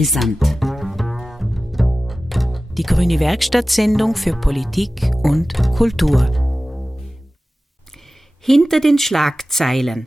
Brisant. Die Grüne Werkstattsendung für Politik und Kultur. Hinter den Schlagzeilen.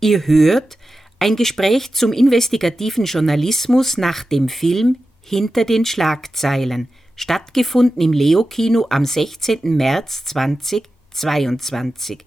Ihr hört ein Gespräch zum investigativen Journalismus nach dem Film Hinter den Schlagzeilen, stattgefunden im Leo-Kino am 16. März 2022.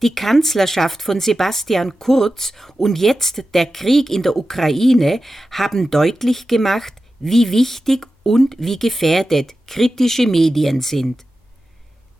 Die Kanzlerschaft von Sebastian Kurz und jetzt der Krieg in der Ukraine haben deutlich gemacht, wie wichtig und wie gefährdet kritische Medien sind.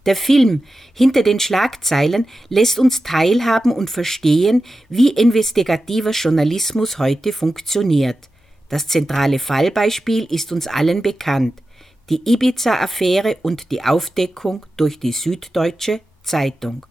Der Film Hinter den Schlagzeilen lässt uns teilhaben und verstehen, wie investigativer Journalismus heute funktioniert. Das zentrale Fallbeispiel ist uns allen bekannt, die Ibiza-Affäre und die Aufdeckung durch die Süddeutsche Zeitung.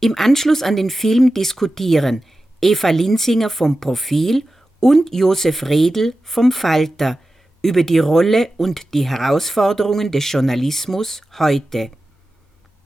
Im Anschluss an den Film diskutieren Eva Linsinger vom Profil und Josef Redl vom Falter über die Rolle und die Herausforderungen des Journalismus heute.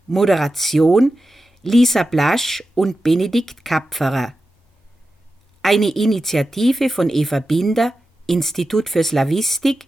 Moderation Lisa Blasch und Benedikt Kapferer. Eine Initiative von Eva Binder, Institut für Slavistik,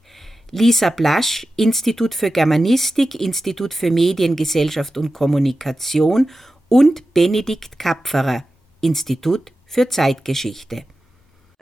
Lisa Blasch, Institut für Germanistik, Institut für Medien, Gesellschaft und Kommunikation und Benedikt Kapferer, Institut für Zeitgeschichte.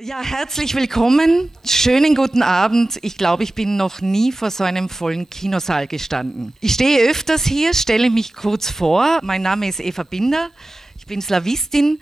Ja, herzlich willkommen. Schönen guten Abend. Ich glaube, ich bin noch nie vor so einem vollen Kinosaal gestanden. Ich stehe öfters hier, stelle mich kurz vor. Mein Name ist Eva Binder. Ich bin Slawistin.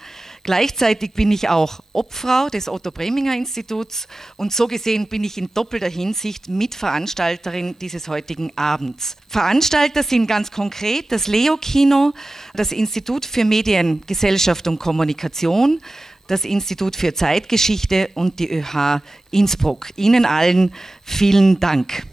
Gleichzeitig bin ich auch Obfrau des Otto Breminger Instituts und so gesehen bin ich in doppelter Hinsicht Mitveranstalterin dieses heutigen Abends. Veranstalter sind ganz konkret das Leo Kino, das Institut für Medien, Gesellschaft und Kommunikation, das Institut für Zeitgeschichte und die ÖH Innsbruck. Ihnen allen vielen Dank.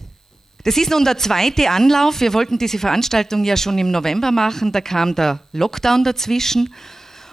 Das ist nun der zweite Anlauf. Wir wollten diese Veranstaltung ja schon im November machen, da kam der Lockdown dazwischen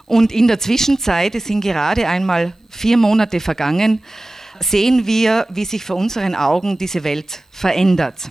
und in der Zwischenzeit, es sind gerade einmal vier Monate vergangen, sehen wir, wie sich vor unseren Augen diese Welt verändert.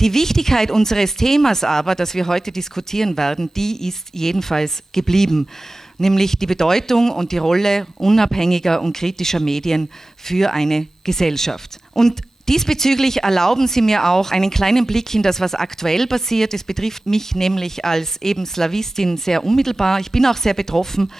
Die Wichtigkeit unseres Themas aber, das wir heute diskutieren werden, die ist jedenfalls geblieben, nämlich die Bedeutung und die Rolle unabhängiger und kritischer Medien für eine Gesellschaft. Und Diesbezüglich erlauben Sie mir auch einen kleinen Blick in das, was aktuell passiert. Es betrifft mich nämlich als eben Slawistin sehr unmittelbar. Ich bin auch sehr betroffen,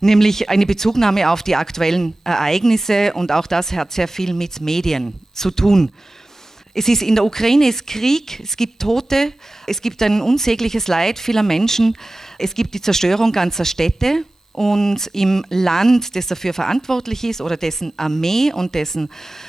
nämlich eine Bezugnahme auf die aktuellen Ereignisse und auch das hat sehr viel mit Medien zu tun. Es ist in der Ukraine ist Krieg, es gibt Tote, es gibt ein unsägliches Leid vieler Menschen, es gibt die Zerstörung ganzer Städte und im Land, das dafür verantwortlich ist oder dessen Armee und dessen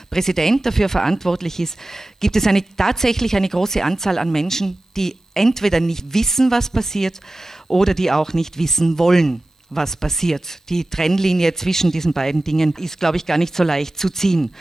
Präsident dafür verantwortlich ist, gibt es eine, tatsächlich eine große Anzahl an Menschen, die entweder nicht wissen, was passiert, oder die auch nicht wissen wollen, was passiert. Die Trennlinie zwischen diesen beiden Dingen ist, glaube ich, gar nicht so leicht zu ziehen.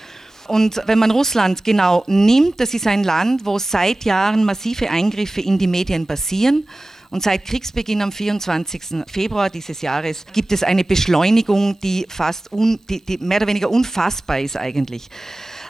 Und wenn man Russland genau nimmt, das ist ein Land, wo seit Jahren massive Eingriffe in die Medien passieren und seit Kriegsbeginn am 24. Februar dieses Jahres gibt es eine Beschleunigung, die fast un, die, die mehr oder weniger unfassbar ist eigentlich.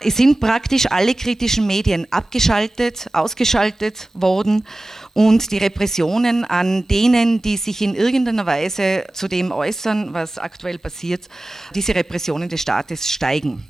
Es sind praktisch alle kritischen Medien abgeschaltet, ausgeschaltet worden und die Repressionen an denen, die sich in irgendeiner Weise zu dem äußern, was aktuell passiert, diese Repressionen des Staates steigen.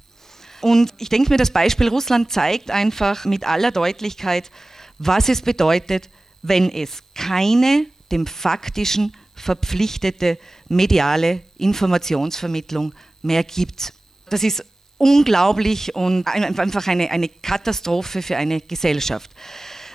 Und ich denke mir, das Beispiel Russland zeigt einfach mit aller Deutlichkeit, was es bedeutet, wenn es keine dem faktischen verpflichtete mediale Informationsvermittlung mehr gibt. Das ist unglaublich und einfach eine, eine Katastrophe für eine Gesellschaft.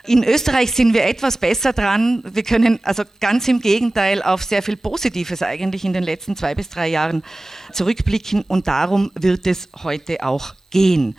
In Österreich sind wir etwas besser dran. Wir können also ganz im Gegenteil auf sehr viel Positives eigentlich in den letzten zwei bis drei Jahren zurückblicken und darum wird es heute auch gehen.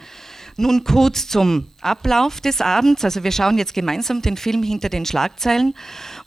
Nun kurz zum Ablauf des Abends. Also wir schauen jetzt gemeinsam den Film hinter den Schlagzeilen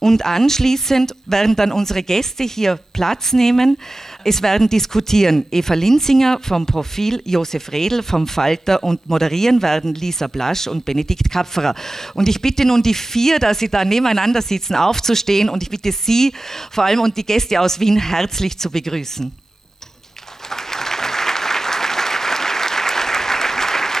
und anschließend werden dann unsere Gäste hier Platz nehmen. Es werden diskutieren Eva Linsinger vom Profil, Josef Redl vom Falter und moderieren werden Lisa Blasch und Benedikt Kapferer. Und ich bitte nun die vier, dass sie da nebeneinander sitzen, aufzustehen und ich bitte Sie vor allem und die Gäste aus Wien herzlich zu begrüßen.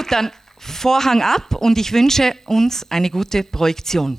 Gut, dann Vorhang ab und ich wünsche uns eine gute Projektion.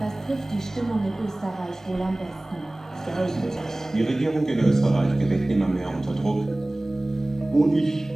Das trifft die Stimmung in Österreich wohl am besten? Die Regierung in Österreich gerät immer mehr unter Druck. Wo ich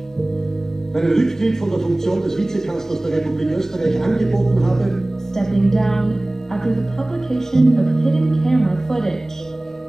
meinen Rücktritt von der Funktion des Vizekanzlers der Republik Österreich angeboten habe. Stepping down after the publication of hidden camera footage.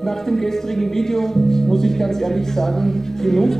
Nach dem gestrigen Video muss ich ganz ehrlich sagen, genug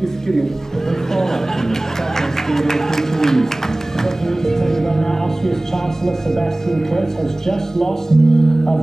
genug. Austria's Chancellor Sebastian Kurz has just lost a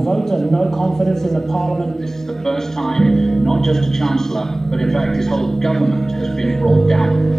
vote of no confidence in the parliament. This is the first time not just a Chancellor, but in fact his whole government has been brought down.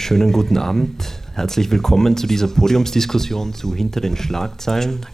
Schönen guten Abend. Herzlich willkommen zu dieser Podiumsdiskussion zu Hinter den Schlagzeilen.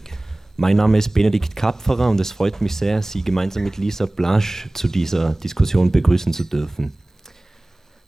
Mein Name ist Benedikt Kapferer und es freut mich sehr, Sie gemeinsam mit Lisa Blasch zu dieser Diskussion begrüßen zu dürfen.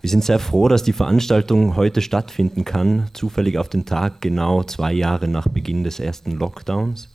Wir sind sehr froh, dass die Veranstaltung heute stattfinden kann, zufällig auf den Tag genau zwei Jahre nach Beginn des ersten Lockdowns.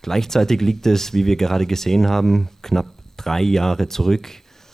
Gleichzeitig liegt es, wie wir gerade gesehen haben, knapp drei Jahre zurück,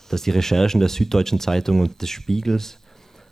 dass die Recherchen der Süddeutschen Zeitung und des Spiegels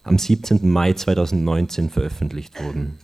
am 17. Mai 2019 veröffentlicht wurden.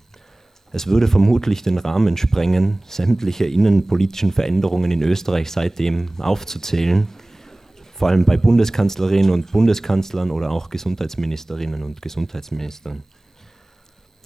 Es würde vermutlich den Rahmen sprengen, sämtliche innenpolitischen Veränderungen in Österreich seitdem aufzuzählen, vor allem bei Bundeskanzlerinnen und Bundeskanzlern oder auch Gesundheitsministerinnen und Gesundheitsministern.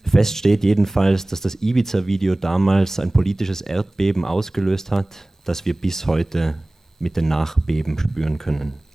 Fest steht jedenfalls, dass das Ibiza-Video damals ein politisches Erdbeben ausgelöst hat, das wir bis heute mit den Nachbeben spüren können.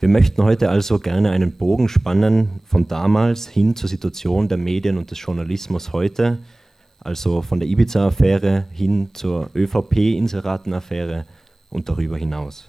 Wir möchten heute also gerne einen Bogen spannen von damals hin zur Situation der Medien und des Journalismus heute, also von der Ibiza-Affäre hin zur ÖVP-Inseraten-Affäre und darüber hinaus.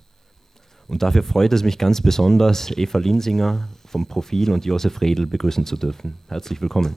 Und dafür freut es mich ganz besonders, Eva Linsinger vom Profil und Josef Redl begrüßen zu dürfen. Herzlich willkommen.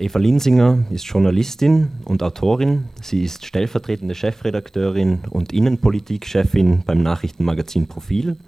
Eva Linsinger ist Journalistin und Autorin. Sie ist stellvertretende Chefredakteurin und Innenpolitikchefin beim Nachrichtenmagazin Profil.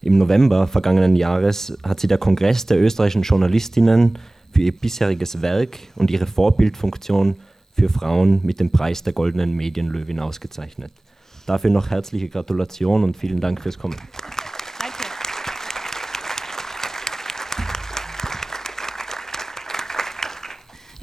Im November vergangenen Jahres hat sie der Kongress der österreichischen Journalistinnen für ihr bisheriges Werk und ihre Vorbildfunktion für Frauen mit dem Preis der Goldenen Medienlöwin ausgezeichnet. Dafür noch herzliche Gratulation und vielen Dank fürs Kommen.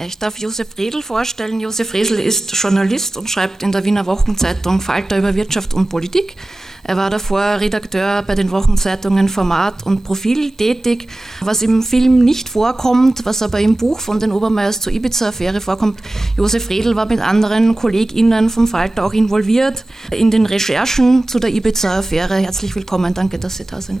Ich darf Josef Redl vorstellen. Josef Redl ist Journalist und schreibt in der Wiener Wochenzeitung Falter über Wirtschaft und Politik. Er war davor Redakteur bei den Wochenzeitungen Format und Profil tätig. Was im Film nicht vorkommt, was aber im Buch von den Obermeiers zur Ibiza-Affäre vorkommt, Josef Redl war mit anderen KollegInnen vom Falter auch involviert in den Recherchen zu der Ibiza-Affäre. Herzlich willkommen, danke, dass Sie da sind.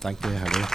Danke, hallo.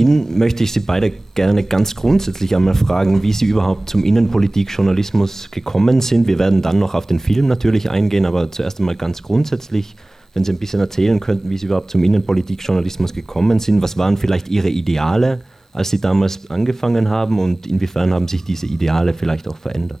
Beginn möchte ich Sie beide gerne ganz grundsätzlich einmal fragen, wie Sie überhaupt zum Innenpolitikjournalismus gekommen sind. Wir werden dann noch auf den Film natürlich eingehen, aber zuerst einmal ganz grundsätzlich, wenn Sie ein bisschen erzählen könnten, wie Sie überhaupt zum Innenpolitikjournalismus gekommen sind. Was waren vielleicht Ihre Ideale, als Sie damals angefangen haben und inwiefern haben sich diese Ideale vielleicht auch verändert?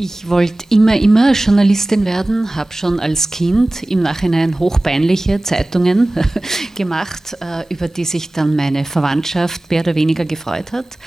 Ich wollte immer, immer Journalistin werden, habe schon als Kind im Nachhinein hochpeinliche Zeitungen gemacht, äh, über die sich dann meine Verwandtschaft mehr oder weniger gefreut hat.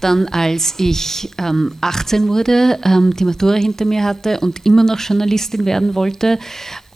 Dann, als ich 18 ähm, wurde, ähm, die Matura hinter mir hatte und immer noch Journalistin werden wollte,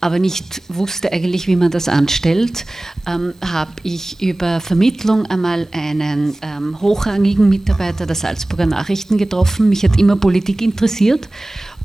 aber nicht wusste eigentlich, wie man das anstellt, ähm, habe ich über Vermittlung einmal einen ähm, hochrangigen Mitarbeiter der Salzburger Nachrichten getroffen. Mich hat immer Politik interessiert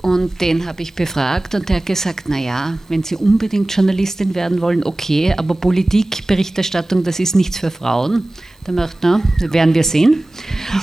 und den habe ich befragt und der hat gesagt, naja, wenn Sie unbedingt Journalistin werden wollen, okay, aber Politikberichterstattung, das ist nichts für Frauen. Da dachte na, werden wir sehen.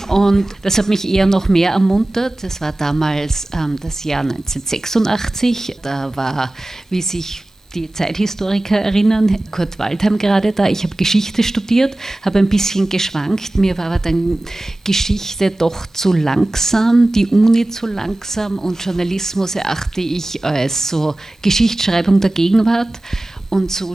Und das hat mich eher noch mehr ermuntert. Das war damals ähm, das Jahr 1986. Da war, wie sich die Zeithistoriker erinnern. Kurt Waldheim gerade da. Ich habe Geschichte studiert, habe ein bisschen geschwankt. Mir war aber dann Geschichte doch zu langsam, die Uni zu langsam und Journalismus erachte ich als so Geschichtsschreibung der Gegenwart. Und so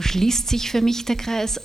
schließt sich für mich der Kreis.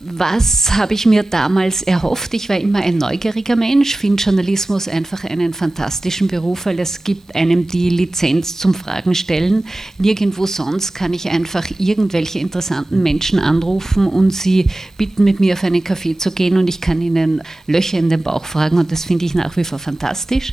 Was habe ich mir damals erhofft? Ich war immer ein neugieriger Mensch, finde Journalismus einfach einen fantastischen Beruf, weil es gibt einem die Lizenz zum Fragen stellen. Nirgendwo sonst kann ich einfach irgendwelche interessanten Menschen anrufen und sie bitten, mit mir auf einen Kaffee zu gehen und ich kann ihnen Löcher in den Bauch fragen und das finde ich nach wie vor fantastisch.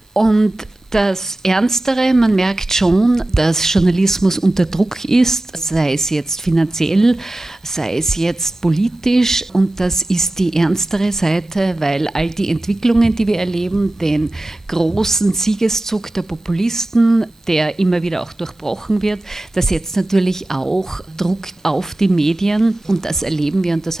Und das Ernstere, man merkt schon, dass Journalismus unter Druck ist, sei es jetzt finanziell, sei es jetzt politisch. Und das ist die ernstere Seite, weil all die Entwicklungen, die wir erleben, den großen Siegeszug der Populisten, der immer wieder auch durchbrochen wird, das setzt natürlich auch Druck auf die Medien. Und das erleben wir und das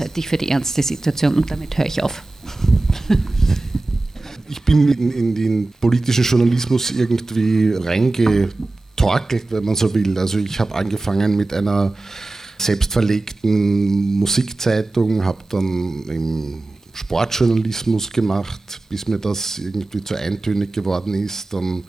halte ich für die ernste Situation. Und damit höre ich auf. ich bin in, in, den politischen Journalismus irgendwie reingetorkelt, wenn man so will. Also ich habe angefangen mit einer selbstverlegten Musikzeitung, habe dann im Sportjournalismus gemacht, bis mir das irgendwie zu eintönig geworden ist. Dann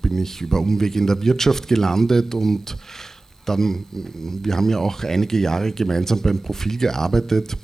bin ich über Umweg in der Wirtschaft gelandet und dann, wir haben ja auch einige Jahre gemeinsam beim Profil gearbeitet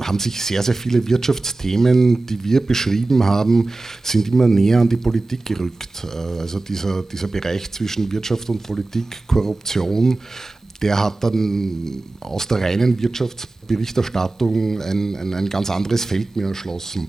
haben sich sehr, sehr viele Wirtschaftsthemen, die wir beschrieben haben, sind immer näher an die Politik gerückt. Äh, also dieser, dieser Bereich zwischen Wirtschaft und Politik, Korruption, der hat dann aus der reinen Wirtschaftsberichterstattung ein, ein, ein ganz anderes Feld mir erschlossen.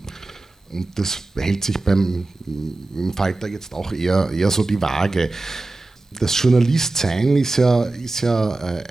Und das hält sich beim im Falter jetzt auch eher, eher so die Waage. Das Journalistsein ist ja, ist ja äh,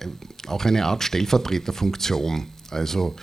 auch eine Art Stellvertreterfunktion. Also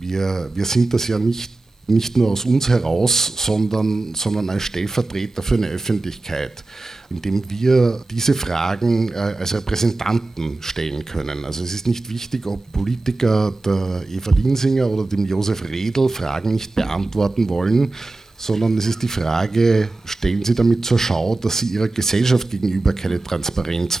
wir, wir sind das ja nicht, nicht nur aus uns heraus, sondern, sondern als Stellvertreter für eine Öffentlichkeit, indem wir diese Fragen äh, als Repräsentanten stellen können. Also es ist nicht wichtig, ob Politiker der Eva Linsinger oder dem Josef Redl Fragen nicht beantworten wollen, sondern es ist die Frage, stellen Sie damit zur Schau, dass Sie Ihrer Gesellschaft gegenüber keine Transparenz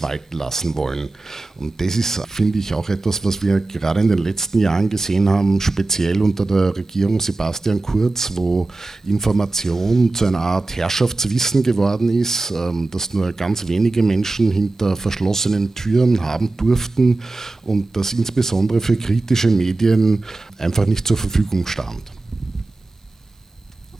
walten lassen wollen. Und das ist, finde ich, auch etwas, was wir gerade in den letzten Jahren gesehen haben, speziell unter der Regierung Sebastian Kurz, wo Information zu einer Art Herrschaftswissen geworden ist, ähm, das nur ganz wenige Menschen hinter verschlossenen Türen haben durften und das insbesondere für kritische Medien einfach nicht zur Verfügung stand.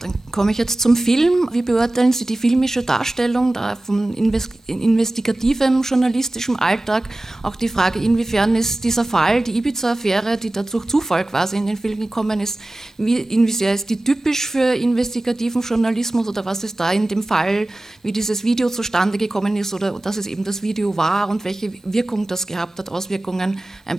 Dann komme ich jetzt zum Film. Wie beurteilen Sie die filmische Darstellung da von investigativem journalistischem Alltag? Auch die Frage, inwiefern ist dieser Fall, die Ibiza-Affäre, die da durch Zufall quasi in den Film gekommen ist, wie, inwiefern ist die typisch für investigativen Journalismus oder was ist da in dem Fall, wie dieses Video zustande gekommen ist oder dass es eben das Video war und welche Wirkung das gehabt hat, Auswirkungen, ein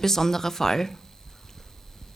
besonderer Fall?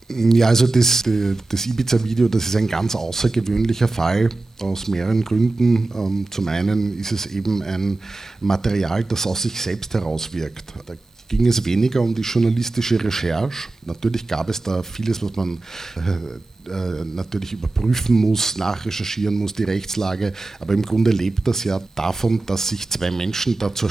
Ja, also das, das Ibiza-Video, das ist ein ganz außergewöhnlicher Fall aus mehreren Gründen. Ähm, zum einen ist es eben ein Material, das aus sich selbst herauswirkt. Da ging es weniger um die journalistische Recherche. Natürlich gab es da vieles, was man äh, äh, natürlich überprüfen muss, nachrecherchieren muss, die Rechtslage. Aber im Grunde lebt das ja davon, dass sich zwei Menschen da zur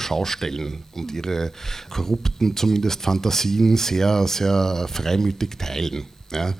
Schau stellen und ihre korrupten, zumindest Fantasien, sehr, sehr freimütig teilen. Ja.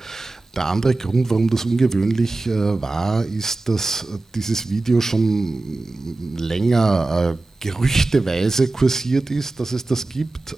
Der andere Grund, warum das ungewöhnlich äh, war, ist, dass dieses Video schon länger äh, gerüchteweise kursiert ist, dass es das gibt.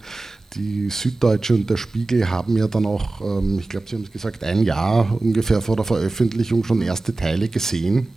Die Süddeutsche und der Spiegel haben ja dann auch, ähm, ich glaube, Sie haben es gesagt, ein Jahr ungefähr vor der Veröffentlichung schon erste Teile gesehen.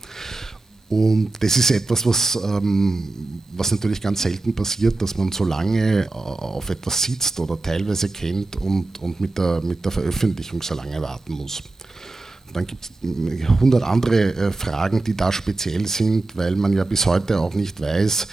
Und das ist etwas, was, ähm, was natürlich ganz selten passiert, dass man so lange äh, auf etwas sitzt oder teilweise kennt und, und mit, der, mit der Veröffentlichung so lange warten muss. Dann gibt es 100 andere äh, Fragen, die da speziell sind, weil man ja bis heute auch nicht weiß,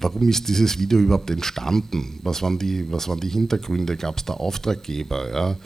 warum ist dieses Video überhaupt entstanden? Was waren die, was waren die Hintergründe? Gab es da Auftraggeber? Ja?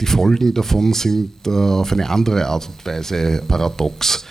Die Folgen davon sind äh, auf eine andere Art und Weise paradox.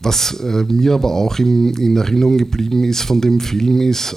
Was äh, mir aber auch in, in Erinnerung geblieben ist von dem Film ist,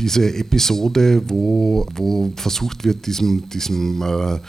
diese Episode, wo, wo versucht wird, diesem, diesem äh, äh,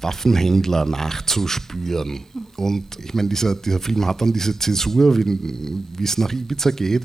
Waffenhändler nachzuspüren. Und ich meine, dieser, dieser Film hat dann diese Zäsur, wie, es nach Ibiza geht,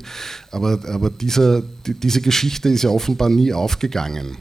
aber, aber dieser, die, diese Geschichte ist ja offenbar nie aufgegangen.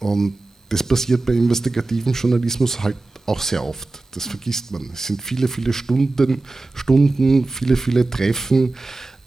Und das passiert bei investigativen Journalismus halt auch sehr oft. Das vergisst man. Es sind viele, viele Stunden, Stunden, viele, viele Treffen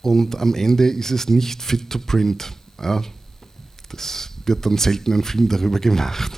und am Ende ist es nicht fit to print. Ja, das wird dann selten ein Film darüber gemacht.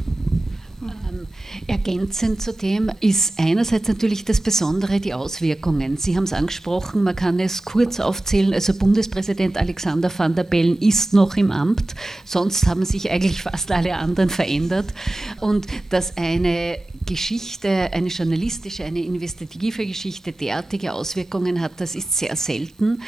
Ergänzend zu dem ist einerseits natürlich das Besondere die Auswirkungen. Sie haben es angesprochen, man kann es kurz aufzählen. Also Bundespräsident Alexander van der Bellen ist noch im Amt, sonst haben sich eigentlich fast alle anderen verändert. Und dass eine Geschichte, eine journalistische, eine investigative Geschichte derartige Auswirkungen hat, das ist sehr selten.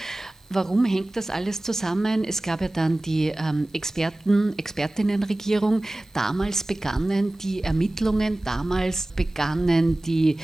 Warum hängt das alles zusammen? Es gab ja dann die ähm, Experten, Expertinnenregierung. Damals begannen die Ermittlungen, damals begannen die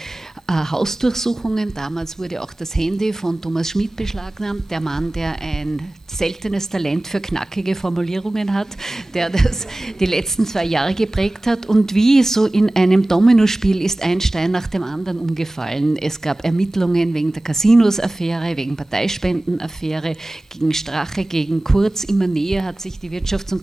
äh, Hausdurchsuchungen, damals wurde auch das Handy von Thomas Schmidt beschlagnahmt, der Mann, der ein seltenes Talent für knackige Formulierungen hat, der das die letzten zwei Jahre geprägt hat. Und wie so in einem Dominospiel ist ein Stein nach dem anderen umgefallen. Es gab Ermittlungen wegen der Casinos-Affäre, wegen Parteispenden-Affäre. Affäre gegen Strache, gegen Kurz. Immer näher hat sich die Wirtschafts- und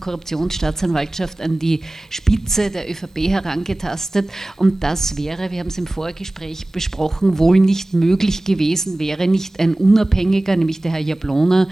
Korruptionsstaatsanwaltschaft an die Spitze der ÖVP herangetastet. Und das wäre, wir haben es im Vorgespräch besprochen, wohl nicht möglich gewesen, wäre nicht ein unabhängiger, nämlich der Herr Jablona,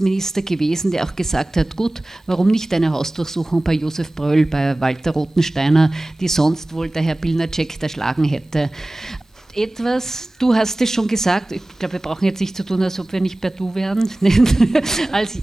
Justizminister gewesen, der auch gesagt hat, gut, warum nicht eine Hausdurchsuchung bei Josef Bröll, bei Walter Rothensteiner, die sonst wohl der Herr Bilnacek erschlagen hätte etwas, du hast es schon gesagt, ich glaube, wir brauchen jetzt nicht zu tun, als ob wir nicht per Du wären, als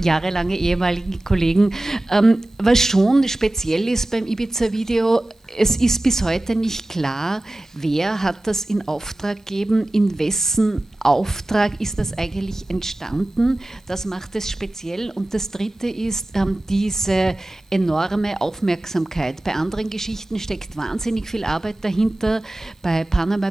jahrelange ehemalige Kollegen. Ähm, was schon speziell ist beim Ibiza-Video, es ist bis heute nicht klar, wer hat das in Auftrag gegeben, in wessen Auftrag ist das eigentlich entstanden. Das macht es speziell. Und das Dritte ist ähm, diese enorme Aufmerksamkeit. Bei anderen Geschichten steckt wahnsinnig viel Arbeit dahinter, bei Panama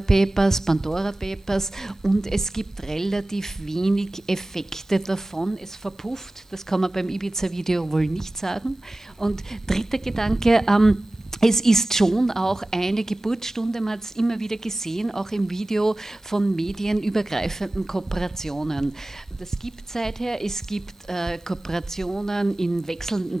Papers, Pandora Papers und es gibt relativ wenig Effekte davon. Es verpufft, das kann man beim Ibiza-Video wohl nicht sagen. Und dritter Gedanke, ähm, es ist schon auch eine Geburtsstunde, man hat es immer wieder gesehen, auch im Video von medienübergreifenden Kooperationen. Das gibt seither, es gibt äh, Kooperationen in wechselnden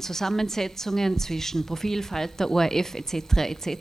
Zusammensetzungen zwischen Profilfalter, ORF etc. etc.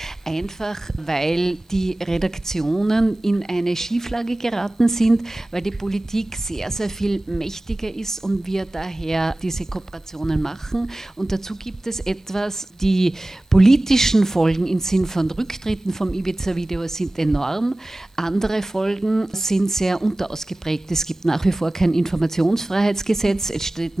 Einfach weil die Redaktionen in eine Schieflage geraten sind, weil die Politik sehr, sehr viel mächtiger ist und wir daher diese Kooperationen machen. Und dazu gibt es etwas, die Politik politischen Folgen im Sinn von Rücktritten vom Ibiza-Video sind enorm. Andere Folgen sind sehr unterausgeprägt. Es gibt nach wie vor kein Informationsfreiheitsgesetz. Es steht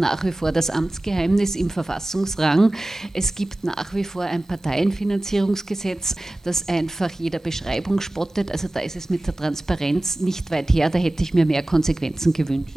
nach wie vor das Amtsgeheimnis im Verfassungsrang. Es gibt nach wie vor ein Parteienfinanzierungsgesetz, das einfach jeder Beschreibung spottet. Also da ist es mit der Transparenz nicht weit her. Da hätte ich mir mehr Konsequenzen gewünscht.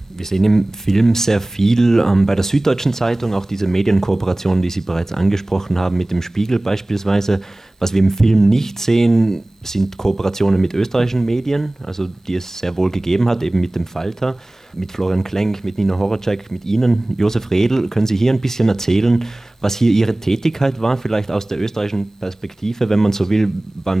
Wir sehen im Film sehr viel ähm, bei der Süddeutschen Zeitung, auch diese Medienkooperation, die Sie bereits angesprochen haben, mit dem Spiegel beispielsweise. Was wir im Film nicht sehen, sind Kooperationen mit österreichischen Medien, also die es sehr wohl gegeben hat, eben mit dem Falter, mit Florian Klenk, mit Nina Horacek, mit Ihnen, Josef Redl. Können Sie hier ein bisschen erzählen, was hier Ihre Tätigkeit war, vielleicht aus der österreichischen Perspektive, wenn man so will, waren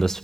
das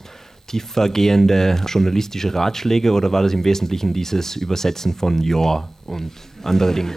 tiefergehende journalistische Ratschläge oder war das im Wesentlichen dieses Übersetzen von Ja und andere Dinge?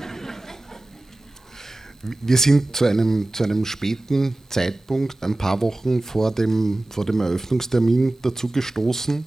Wir sind zu einem, zu einem späten Zeitpunkt, ein paar Wochen vor dem, vor dem Eröffnungstermin, dazu gestoßen,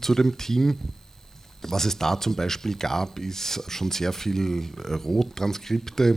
zu dem Team. Was es da zum Beispiel gab, ist schon sehr viel Rottranskripte.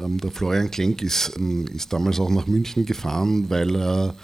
Ähm, der Florian Klenk ist, ähm, ist damals auch nach München gefahren, weil er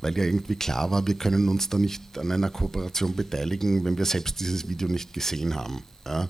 weil ja irgendwie klar war, wir können uns da nicht an einer Kooperation beteiligen, wenn wir selbst dieses Video nicht gesehen haben. Ja.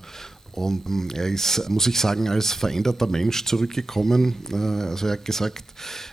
Und ähm, er ist, muss ich sagen, als veränderter Mensch zurückgekommen. Äh, also er hat gesagt,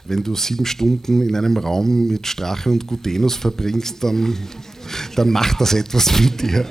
wenn du sieben Stunden in einem Raum mit Strache und Gutenus verbringst, dann, dann macht das etwas mit dir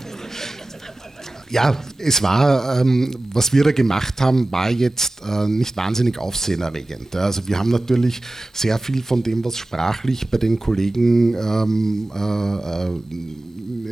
ja, es war, ähm, was wir da gemacht haben, war jetzt äh, nicht wahnsinnig aufsehenerregend. Also wir haben natürlich sehr viel von dem, was sprachlich bei den Kollegen ähm, äh, äh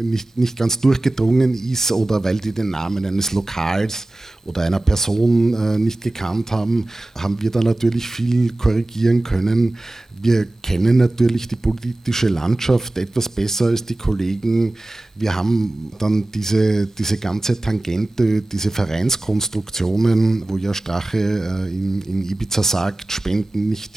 nicht, nicht ganz durchgedrungen ist oder weil die den Namen eines Lokals oder einer Person äh, nicht gekannt haben, haben wir da natürlich viel korrigieren können. Wir kennen natürlich die politische Landschaft etwas besser als die Kollegen. Wir haben dann diese, diese ganze Tangente, diese Vereinskonstruktionen, wo ja Strache äh, in, in Ibiza sagt, spenden nicht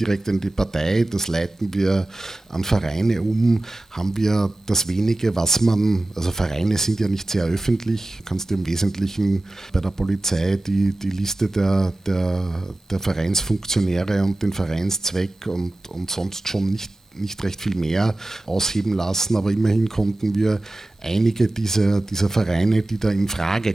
direkt an die Partei, das leiten wir an Vereine um, haben wir das wenige, was man, also Vereine sind ja nicht sehr öffentlich, kannst du im Wesentlichen bei der Polizei die, die Liste der, der, der Vereinsfunktionäre und den Vereinszweck und, und sonst schon nicht nicht recht viel mehr ausheben lassen, aber immerhin konnten wir einige dieser, dieser Vereine, die da in Frage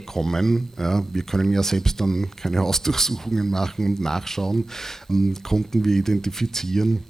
kommen, ja, wir können ja selbst dann keine Hausdurchsuchungen machen und nachschauen, ähm, konnten wir identifizieren.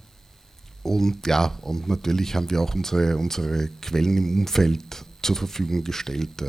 Und ja, und natürlich haben wir auch unsere, unsere Quellen im Umfeld zur Verfügung gestellt.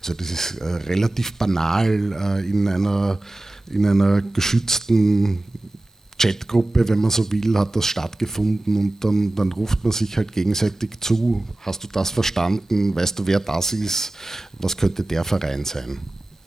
Also das ist äh, relativ banal äh, in einer, in einer geschützten Chatgruppe, wenn man so will, hat das stattgefunden und dann, dann ruft man sich halt gegenseitig zu, hast du das verstanden, weißt du, wer das ist, was könnte der Verein sein?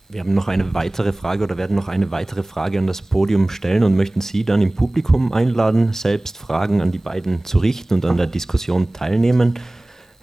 Wir haben noch eine weitere Frage oder werden noch eine weitere Frage an das Podium stellen und möchten Sie dann im Publikum einladen, selbst Fragen an die beiden zu richten und an der Diskussion teilnehmen.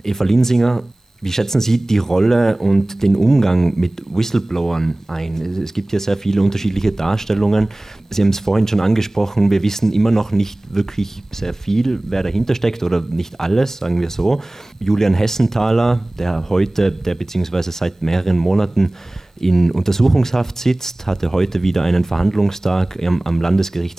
Eva Linsinger, wie schätzen Sie die Rolle und den Umgang mit Whistleblowern ein? Es gibt ja sehr viele unterschiedliche Darstellungen. Sie haben es vorhin schon angesprochen, wir wissen immer noch nicht wirklich sehr viel, wer dahinter steckt oder nicht alles, sagen wir so. Julian Hessenthaler, der heute, der beziehungsweise seit mehreren Monaten in Untersuchungshaft sitzt, hatte heute wieder einen Verhandlungstag am Landesgericht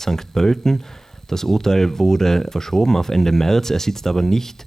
St. Pölten. Das Urteil wurde verschoben auf Ende März. Er sitzt aber nicht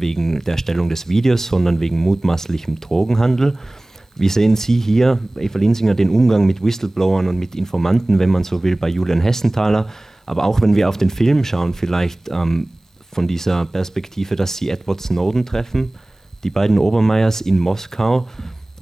wegen der Erstellung des Videos, sondern wegen mutmaßlichem Drogenhandel. Wie sehen Sie hier, Eva Linsinger, den Umgang mit Whistleblowern und mit Informanten, wenn man so will, bei Julian Hessenthaler? Aber auch wenn wir auf den Film schauen, vielleicht ähm, von dieser Perspektive, dass Sie Edward Snowden treffen, die beiden Obermeiers in Moskau,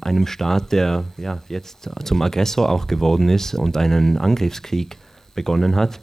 einem Staat, der ja, jetzt zum Aggressor auch geworden ist und einen Angriffskrieg begonnen hat.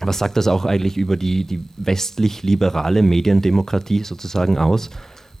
Was sagt das auch eigentlich über die, die westlich-liberale Mediendemokratie sozusagen aus,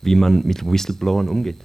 wie man mit Whistleblowern umgeht?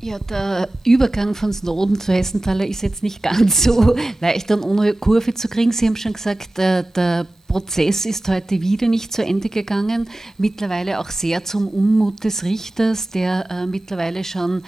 Ja, der Übergang von Snowden zu Hessenthaler ist jetzt nicht ganz so leicht und ohne Kurve zu kriegen. Sie haben schon gesagt, der, der Prozess ist heute wieder nicht zu Ende gegangen. Mittlerweile auch sehr zum Unmut des Richters, der äh, mittlerweile schon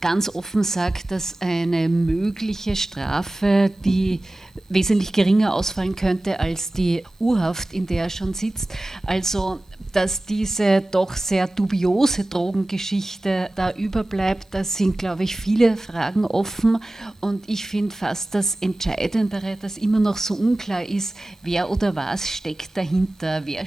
ganz offen sagt, dass eine mögliche Strafe, die wesentlich geringer ausfallen könnte als die Urhaft, in der er schon sitzt. Also dass diese doch sehr dubiose Drogengeschichte da überbleibt, da sind, glaube ich, viele Fragen offen. Und ich finde fast das Entscheidendere, dass immer noch so unklar ist, wer oder was steckt dahinter. Wer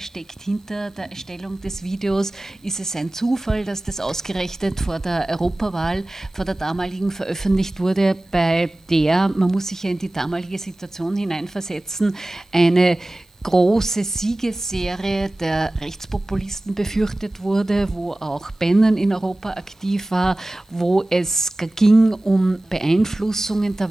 steckt hinter der Erstellung des Videos? Ist es ein Zufall, dass das ausgerechnet vor der Europawahl, vor der damaligen veröffentlicht wurde, bei der, man muss sich ja in die damalige Situation hineinversetzen, eine große Siegesserie der Rechtspopulisten befürchtet wurde, wo auch Bannon in Europa aktiv war, wo es ging um Beeinflussungen der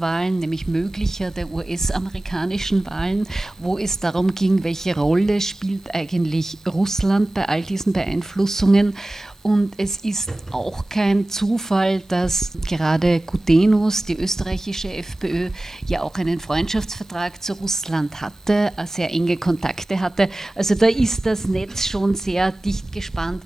Wahlen, nämlich möglicher der US-amerikanischen Wahlen, wo es darum ging, welche Rolle spielt eigentlich Russland bei all diesen Beeinflussungen und es ist auch kein Zufall, dass gerade Gutenus, die österreichische FPÖ, ja auch einen Freundschaftsvertrag zu Russland hatte, äh, sehr enge Kontakte hatte. Also da ist das Netz schon sehr dicht gespannt.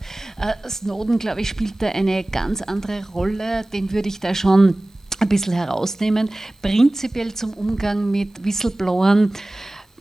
Äh, Snowden, glaube ich, spielt da eine ganz andere Rolle. Den würde ich da schon ein bisschen herausnehmen. Prinzipiell zum Umgang mit Whistleblowern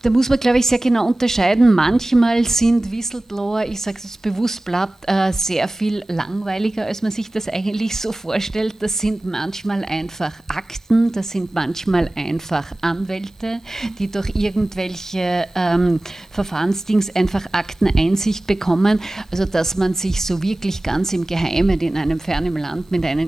da muss man, glaube ich, sehr genau unterscheiden. Manchmal sind Whistleblower, ich sage es bewusst platt, äh, sehr viel langweiliger, als man sich das eigentlich so vorstellt. Das sind manchmal einfach Akten, das sind manchmal einfach Anwälte, die durch irgendwelche ähm, Verfahrensdings einfach Akteneinsicht bekommen. Also, dass man sich so wirklich ganz im Geheimen in einem fernen Land mit einem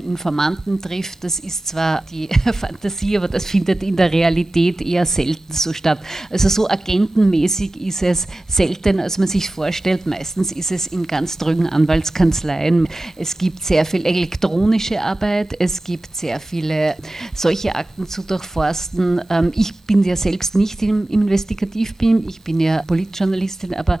Informanten trifft, das ist zwar die Fantasie, aber das findet in der Realität eher selten so statt. Also, so agentenmäßig ist es selten, als man sich vorstellt. Meistens ist es in ganz drüben Anwaltskanzleien. Es gibt sehr viel elektronische Arbeit, es gibt sehr viele solche Akten zu durchforsten. Ähm, ich bin ja selbst nicht im Investigativbeam, ich bin ja Politjournalistin, aber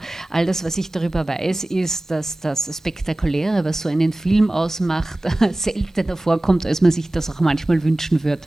all das, was ich darüber weiß, ist, dass das Spektakuläre, was so einen Film ausmacht, seltener vorkommt, als man sich das auch manchmal wünschen würde.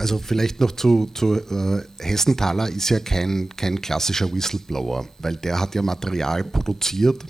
Also vielleicht noch zu, zu äh, Hessenthaler ist ja kein, kein klassischer Whistleblower, weil der hat ja Material produziert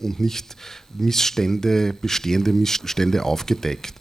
und nicht Missstände, bestehende Missstände aufgedeckt.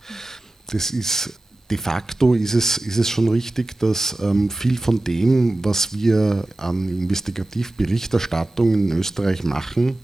Das ist de facto ist es, ist es schon richtig, dass ähm, viel von dem, was wir an Investigativberichterstattung in Österreich machen,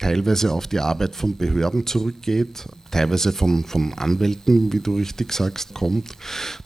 teilweise auf die Arbeit von Behörden zurückgeht, teilweise von, von Anwälten, wie du richtig sagst, kommt.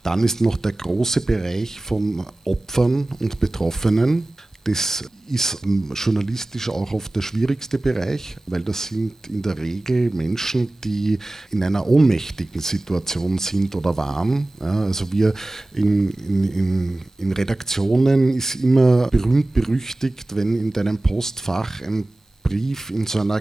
Dann ist noch der große Bereich von Opfern und Betroffenen, das ist journalistisch auch oft der schwierigste Bereich, weil das sind in der Regel Menschen, die in einer ohnmächtigen Situation sind oder waren. Also wir in, in, in, Redaktionen ist immer berühmt berüchtigt, wenn in deinem Postfach ein Brief in so einer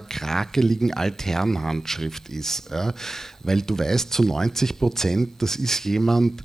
krakeligen Altherrenhandschrift ist. Ja, weil du weißt zu 90 Prozent, das ist jemand,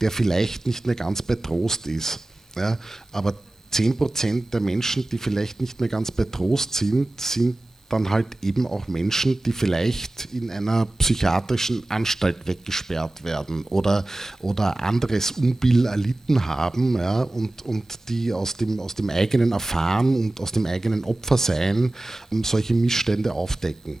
der vielleicht nicht mehr ganz bei Trost ist. Ja, aber 10 Prozent der Menschen, die vielleicht nicht mehr ganz bei Trost sind, sind dann halt eben auch Menschen, die vielleicht in einer psychiatrischen Anstalt weggesperrt werden oder, oder anderes Unbill erlitten haben ja, und, und die aus dem, aus dem eigenen Erfahren und aus dem eigenen Opfersein solche Missstände aufdecken.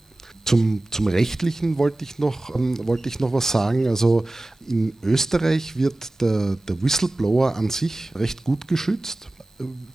Zum, zum Rechtlichen wollte ich, noch, ähm, wollte ich noch was sagen. Also in Österreich wird der, der Whistleblower an sich recht gut geschützt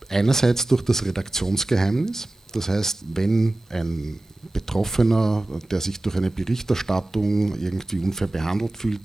einerseits durch das Redaktionsgeheimnis. Das heißt, wenn ein Betroffener, der sich durch eine Berichterstattung irgendwie unfair behandelt fühlt,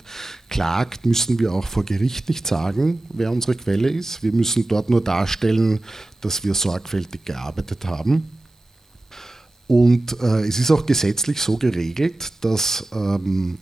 klagt, müssen wir auch vor Gericht nicht sagen, wer unsere Quelle ist. Wir müssen dort nur darstellen, dass wir sorgfältig gearbeitet haben. Und äh, es ist auch gesetzlich so geregelt, dass, ähm,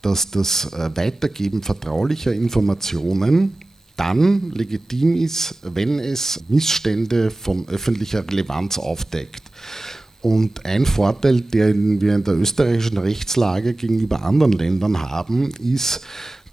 dass das äh, Weitergeben vertraulicher Informationen dann legitim ist, wenn es Missstände von öffentlicher Relevanz aufdeckt. Und ein Vorteil, den wir in der österreichischen Rechtslage gegenüber anderen Ländern haben, ist,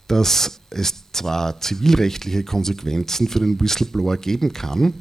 dass es zwar zivilrechtliche Konsequenzen für den Whistleblower geben kann,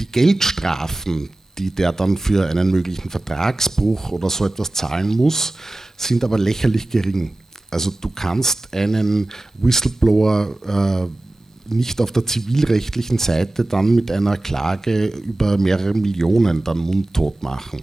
die Geldstrafen, die der dann für einen möglichen Vertragsbruch oder so etwas zahlen muss, sind aber lächerlich gering. Also du kannst einen Whistleblower äh, nicht auf der zivilrechtlichen Seite dann mit einer Klage über mehrere Millionen dann mundtot machen.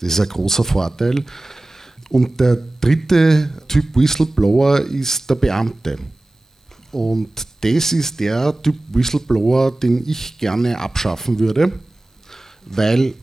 Das ist ein großer Vorteil. Und der dritte Typ Whistleblower ist der Beamte. Und das ist der Typ Whistleblower, den ich gerne abschaffen würde, weil,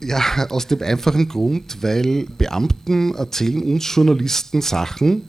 ja, aus dem einfachen Grund, weil Beamten erzählen uns Journalisten Sachen,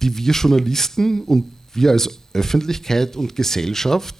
die wir Journalisten und wir als Öffentlichkeit und Gesellschaft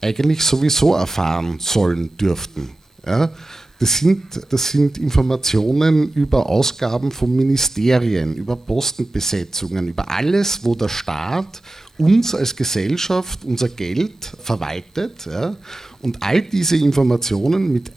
eigentlich sowieso erfahren sollen dürften. Ja? Das sind, das sind Informationen über Ausgaben von Ministerien, über Postenbesetzungen, über alles, wo der Staat uns als Gesellschaft unser Geld verwaltet. Ja? Und all diese Informationen mit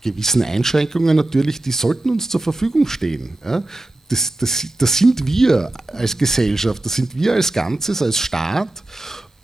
gewissen Einschränkungen natürlich, die sollten uns zur Verfügung stehen. Ja? Das, das, das sind wir als Gesellschaft, das sind wir als Ganzes, als Staat.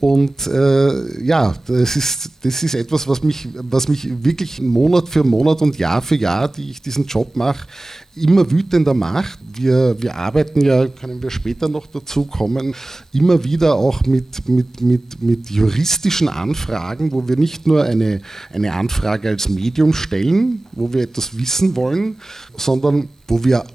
Und äh, ja, das ist, das ist etwas, was mich, was mich wirklich Monat für Monat und Jahr für Jahr, die ich diesen Job mache, immer wütender macht. Wir, wir arbeiten ja, können wir später noch dazu kommen, immer wieder auch mit, mit, mit, mit juristischen Anfragen, wo wir nicht nur eine, eine Anfrage als Medium stellen, wo wir etwas wissen wollen, sondern wo wir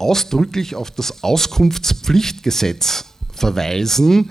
ausdrücklich auf das Auskunftspflichtgesetz verweisen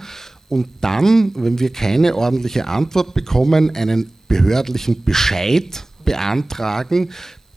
und dann, wenn wir keine ordentliche Antwort bekommen, einen behördlichen Bescheid beantragen,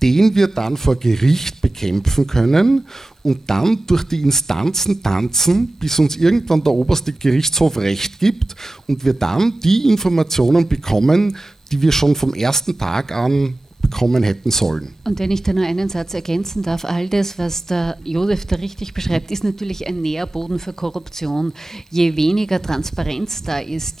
den wir dann vor Gericht bekämpfen können und dann durch die Instanzen tanzen, bis uns irgendwann der oberste Gerichtshof Recht gibt und wir dann die Informationen bekommen, die wir schon vom ersten Tag an bekommen hätten sollen. Und wenn ich da nur einen Satz ergänzen darf, all das, was der Josef da richtig beschreibt, ist natürlich ein Nährboden für Korruption. Je weniger Transparenz da ist,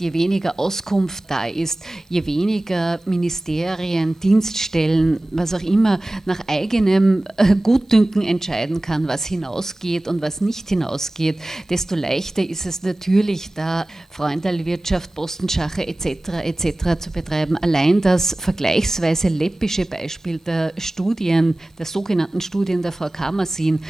je weniger Auskunft da ist, je weniger Ministerien, Dienststellen, was auch immer, nach eigenem äh, Gutdünken entscheiden kann, was hinausgeht und was nicht hinausgeht, desto leichter ist es natürlich, da Freundalwirtschaft, Postenschache etc. etc. zu betreiben. Allein das vergleichsweise läppische klassische Beispiel der Studien, der sogenannten Studien der Frau Kammersin,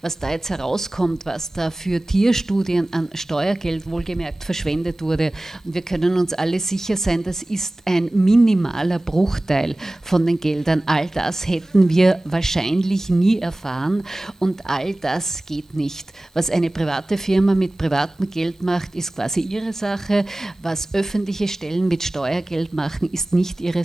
was da jetzt herauskommt, was da für Tierstudien an Steuergeld wohlgemerkt verschwendet wurde. Und wir können uns alle sicher sein, das ist ein minimaler Bruchteil von den Geldern. All das hätten wir wahrscheinlich nie erfahren und all das geht nicht. Was eine private Firma mit privatem Geld macht, ist quasi ihre Sache. Was öffentliche Stellen mit Steuergeld machen, ist nicht ihre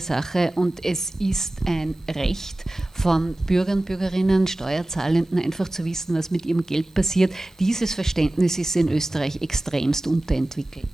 Sache und es ist ein Recht von Bürgern, Bürgerinnen, Steuerzahlenden einfach zu wissen, was mit ihrem Geld passiert. Dieses Verständnis ist in Österreich extremst unterentwickelt.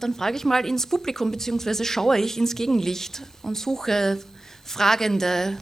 Dann frage ich mal ins Publikum, beziehungsweise schaue ich ins Gegenlicht und suche Fragende.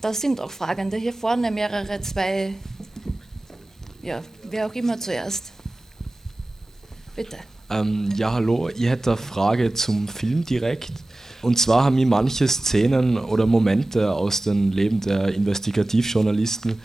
Da sind auch Fragende. Hier vorne mehrere, zwei, ja, wer auch immer zuerst. Bitte. Ähm, ja, hallo, ich hätte eine Frage zum Film direkt. Und zwar haben mich manche Szenen oder Momente aus dem Leben der Investigativjournalisten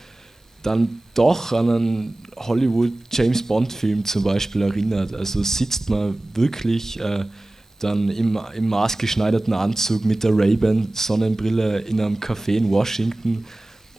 dann doch an einen Hollywood James Bond Film zum Beispiel erinnert. Also sitzt man wirklich äh, dann im, im maßgeschneiderten Anzug mit der Ray-Ban Sonnenbrille in einem Café in Washington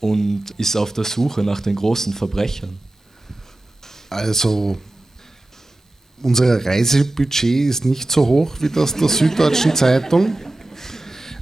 und ist auf der Suche nach den großen Verbrechern. Also unser Reisebudget ist nicht so hoch wie das der Süddeutschen Zeitung.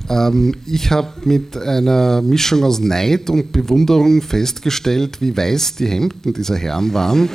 Ähm, ich habe mit einer Mischung aus Neid und Bewunderung festgestellt, wie weiß die Hemden dieser Herren waren.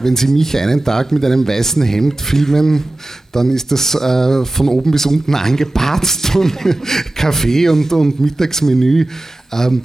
Wenn Sie mich einen Tag mit einem weißen Hemd filmen, dann ist das äh, von oben bis unten angepatzt und Kaffee und, und Mittagsmenü. Ähm,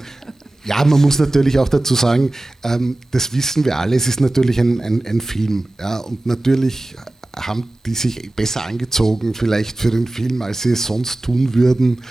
ja, man muss natürlich auch dazu sagen, ähm, das wissen wir alle, es ist natürlich ein, ein, ein Film. Ja, und natürlich haben die sich besser angezogen, vielleicht für den Film, als sie es sonst tun würden.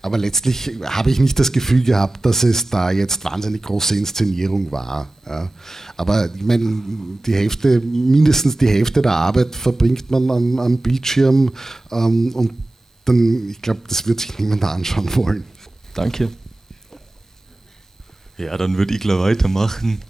Aber letztlich habe ich nicht das Gefühl gehabt, dass es da jetzt wahnsinnig große Inszenierung war. Aber ich meine, die Hälfte, mindestens die Hälfte der Arbeit verbringt man am, am Bildschirm ähm, und dann, ich glaube, das wird sich niemand anschauen wollen. Danke. Ja, dann würde ich gleich weitermachen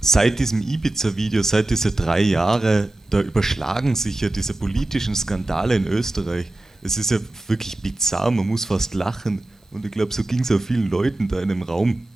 seit diesem Ibiza-Video, seit diese drei Jahre, da überschlagen sich ja diese politischen Skandale in Österreich. Es ist ja wirklich bizarr, man muss fast lachen. Und ich glaube, so ging es auch vielen Leuten da in dem Raum.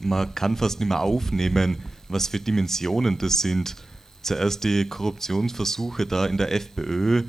Man kann fast nicht mehr aufnehmen, was für Dimensionen das sind. Zuerst die Korruptionsversuche da in der FPÖ,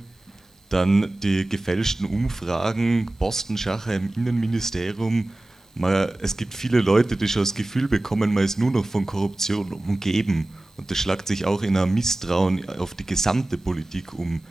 dann die gefälschten Umfragen, Postenschacher im Innenministerium, man, es gibt viele Leute, die schon das Gefühl bekommen, man ist nur noch von Korruption umgeben. Und das schlagt sich auch in einem Misstrauen auf die gesamte Politik um.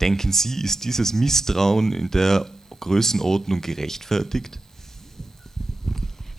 Denken Sie, ist dieses Misstrauen in der Größenordnung gerechtfertigt?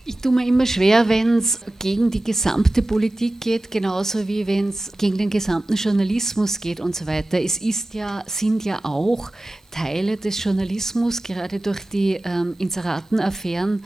Ich tue mir immer schwer, wenn es gegen die gesamte Politik geht, genauso wie wenn es gegen den gesamten Journalismus geht und so weiter. Es ist ja, sind ja auch Teile des Journalismus, gerade durch die ähm, Inseratenaffären,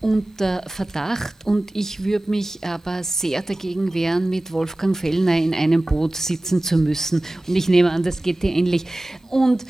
unter Verdacht und ich würde mich aber sehr dagegen wehren, mit Wolfgang Fellner in einem Boot sitzen zu müssen. Und ich nehme an, das geht dir ähnlich. Und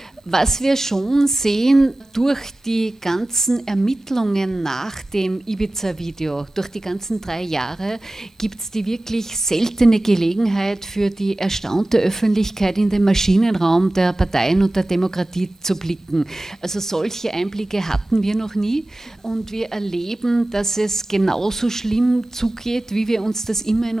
was wir schon sehen durch die ganzen Ermittlungen nach dem Ibiza-Video, durch die ganzen drei Jahre, gibt es die wirklich seltene Gelegenheit für die erstaunte Öffentlichkeit in den Maschinenraum der Parteien und der Demokratie zu blicken. Also solche Einblicke hatten wir noch nie und wir erleben, dass es genauso schlimm zugeht, wie wir uns das immer in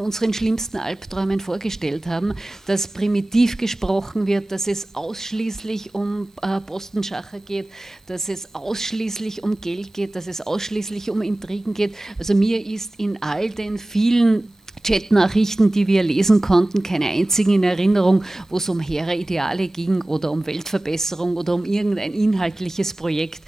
unseren schlimmsten Albträumen vorgestellt haben, dass primitiv gesprochen wird, dass es ausschließlich um äh, Postenschacher geht, dass es ausschließlich um Geld geht, dass es ausschließlich um Intrigen geht. Also mir ist in all den vielen Chatnachrichten, die wir lesen konnten, keine einzigen in Erinnerung, wo es um hehre Ideale ging oder um Weltverbesserung oder um irgendein inhaltliches Projekt.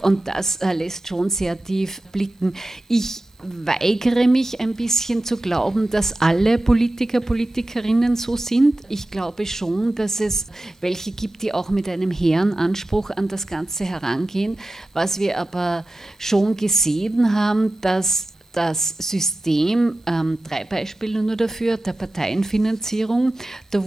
Und das äh, lässt schon sehr tief blicken. Ich weigere mich ein bisschen zu glauben, dass alle Politiker, Politikerinnen so sind. Ich glaube schon, dass es welche gibt, die auch mit einem hehren Anspruch an das Ganze herangehen. Was wir aber schon gesehen haben, dass das System, ähm, drei Beispiele nur dafür, der Parteienfinanzierung. Da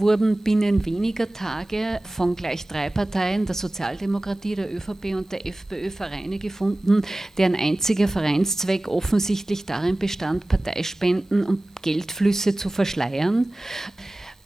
wurden binnen weniger Tage von gleich drei Parteien, der Sozialdemokratie, der ÖVP und der FPÖ, Vereine gefunden, deren einziger Vereinszweck offensichtlich darin bestand, Parteispenden und Geldflüsse zu verschleiern.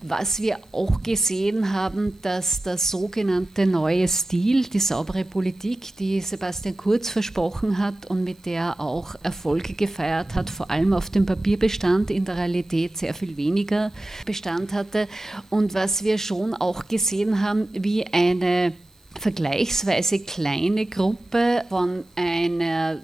Was wir auch gesehen haben, dass der sogenannte neue Stil, die saubere Politik, die Sebastian Kurz versprochen hat und mit der er auch Erfolge gefeiert hat, vor allem auf dem Papierbestand, in der Realität sehr viel weniger Bestand hatte. Und was wir schon auch gesehen haben, wie eine vergleichsweise kleine Gruppe von einer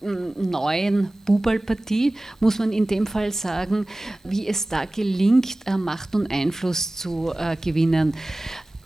neuen Bubalpartie, muss man in dem Fall sagen, wie es da gelingt, äh, Macht und Einfluss zu äh, gewinnen.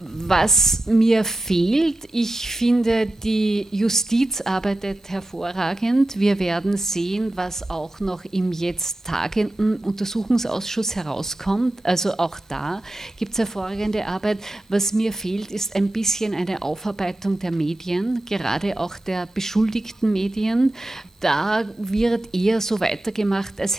Was mir fehlt, ich finde, die Justiz arbeitet hervorragend. Wir werden sehen, was auch noch im jetzt tagenden Untersuchungsausschuss herauskommt. Also auch da gibt es hervorragende Arbeit. Was mir fehlt, ist ein bisschen eine Aufarbeitung der Medien, gerade auch der beschuldigten Medien da wird eher so weitergemacht, als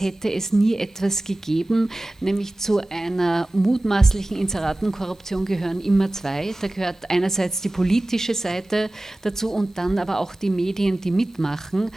hätte es nie etwas gegeben, nämlich zu einer mutmaßlichen Inseratenkorruption gehören immer zwei. Da gehört einerseits die politische Seite dazu und dann aber auch die Medien, die mitmachen.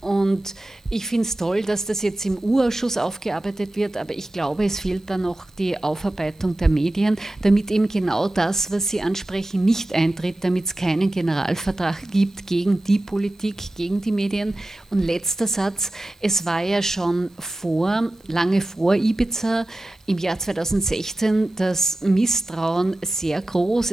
Und ich finde es toll, dass das jetzt im U-Ausschuss aufgearbeitet wird, aber ich glaube, es fehlt da noch die Aufarbeitung der Medien, damit eben genau das, was Sie ansprechen, nicht eintritt, damit es keinen Generalvertrag gibt gegen die Politik, gegen die Medien. Und letzter Satz, es war ja schon vor, lange vor Ibiza, im Jahr 2016 das Misstrauen sehr groß.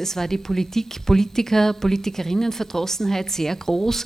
Es war die Politik, Politiker, Politikerinnenverdrossenheit sehr groß.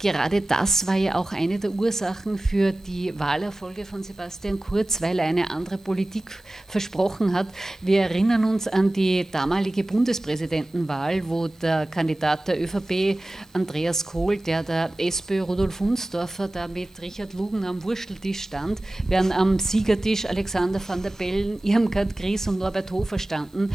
Gerade das war ja auch eine der Ursachen für die Wahlerfolge von Sebastian Kurz, weil er eine andere Politik versprochen hat. Wir erinnern uns an die damalige Bundespräsidentenwahl, wo der Kandidat der ÖVP, Andreas Kohl, der der SPÖ Rudolf Hunsdorfer, da mit Richard Lugen am Wursteltisch stand, während am Siegertisch Alexander van der Bellen Irmgard Gries und Norbert Hofer standen.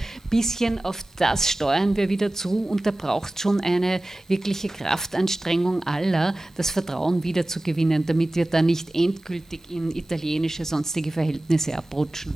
Bisschen auf das steuern wir wieder zu und da braucht schon eine wirkliche Kraftanstrengung aller, das Vertrauen wieder zu gewinnen, damit wir da nicht endgültig in italienische sonstige Verhältnisse abrutschen.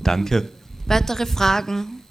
Danke. Weitere Fragen?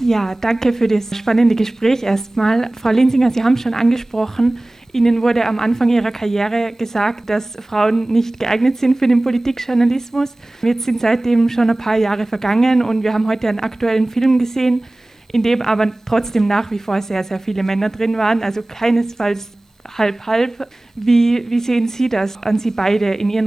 Ja, danke für das spannende Gespräch erstmal. Frau Linsinger, Sie haben schon angesprochen, Ihnen wurde am Anfang Ihrer Karriere gesagt, dass Frauen nicht geeignet sind für den Politikjournalismus. Jetzt sind seitdem schon ein paar Jahre vergangen und wir haben heute einen aktuellen Film gesehen, in dem aber trotzdem nach wie vor sehr, sehr viele Männer drin waren, also keinesfalls halb halb. Wie, wie sehen Sie das an Sie beide in Ihren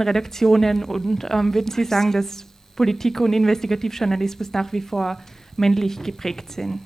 Redaktionen und ähm, würden Sie sagen, dass Politik und Investigativjournalismus nach wie vor männlich geprägt sind?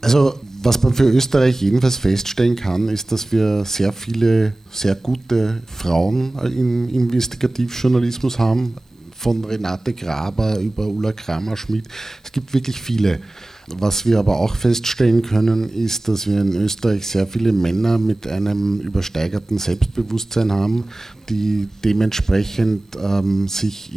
Also was man für Österreich jedenfalls feststellen kann, ist, dass wir sehr viele sehr gute Frauen im Investigativjournalismus haben, von Renate Graber über Ulla Kramer-Schmidt. Es gibt wirklich viele. Was wir aber auch feststellen können, ist, dass wir in Österreich sehr viele Männer mit einem übersteigerten Selbstbewusstsein haben, die dementsprechend ähm, sich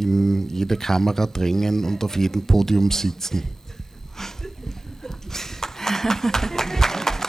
in jede Kamera drängen und auf jedem Podium sitzen.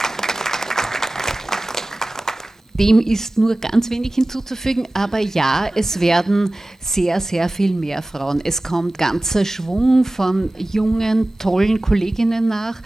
Dem ist nur ganz wenig hinzuzufügen, aber ja, es werden sehr, sehr viel mehr Frauen. Es kommt ganzer Schwung von jungen, tollen Kolleginnen nach.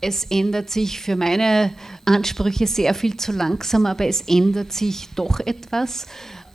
Es ändert sich für meine Ansprüche sehr viel zu langsam, aber es ändert sich doch etwas.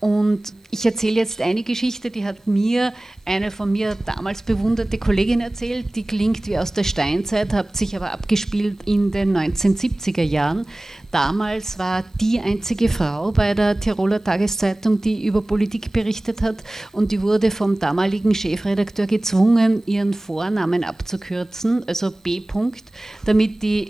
Und ich erzähle jetzt eine Geschichte, die hat mir eine von mir damals bewunderte Kollegin erzählt. Die klingt wie aus der Steinzeit, hat sich aber abgespielt in den 1970er Jahren. Damals war die einzige Frau bei der Tiroler Tageszeitung, die über Politik berichtet hat und die wurde vom damaligen Chefredakteur gezwungen, ihren Vornamen abzukürzen, also B. -Punkt, damit die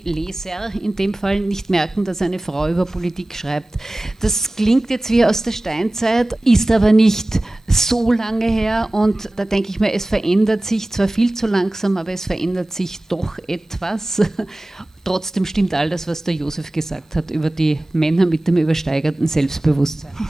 Leser in dem Fall nicht merken, dass eine Frau über Politik schreibt. Das klingt jetzt wie aus der Steinzeit, ist aber nicht so lange her und da denke ich mir, es verändert sich zwar viel zu langsam, aber es verändert sich doch etwas. Trotzdem stimmt all das, was der Josef gesagt hat über die Männer mit dem übersteigerten Selbstbewusstsein.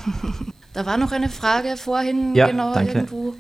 Da war noch eine Frage vorhin ja, genau danke. irgendwo.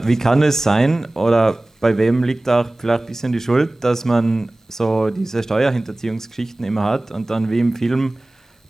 Wie kann es sein oder bei wem liegt auch vielleicht ein bisschen die Schuld, dass man so diese Steuerhinterziehungsgeschichten immer hat und dann wie im Film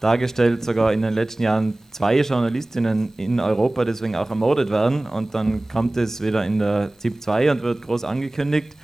dargestellt, sogar in den letzten Jahren zwei Journalistinnen in Europa deswegen auch ermordet werden und dann kommt es wieder in der ZIP 2 und wird groß angekündigt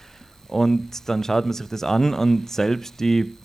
und dann schaut man sich das an und selbst die,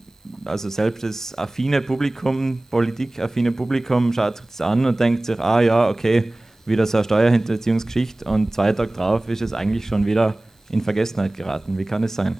also selbst das affine Publikum, politikaffine Publikum schaut sich das an und denkt sich, ah ja, okay, wieder so eine Steuerhinterziehungsgeschichte und zwei Tage drauf ist es eigentlich schon wieder in Vergessenheit geraten. Wie kann es sein?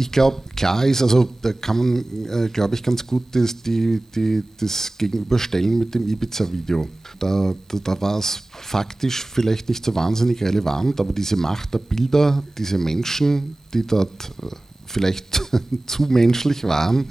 Ich glaube, klar ist, also da kann man, äh, glaube ich, ganz gut das, die, die, das gegenüberstellen mit dem Ibiza-Video. Da, da, da war es faktisch vielleicht nicht so wahnsinnig relevant, aber diese Macht der Bilder, diese Menschen, die dort äh, vielleicht zu menschlich waren,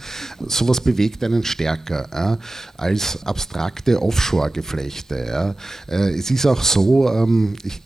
sowas bewegt einen stärker ja, als abstrakte Offshore-Geflechte. Ja. Äh, es ist auch so, ähm, ich,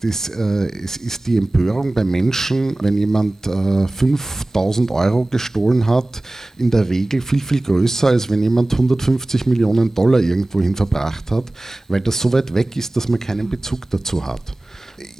das, äh, es ist die Empörung bei Menschen, wenn jemand äh, 5000 Euro gestohlen hat, in der Regel viel, viel größer, als wenn jemand 150 Millionen Dollar irgendwohin verbracht hat, weil das so weit weg ist, dass man keinen Bezug dazu hat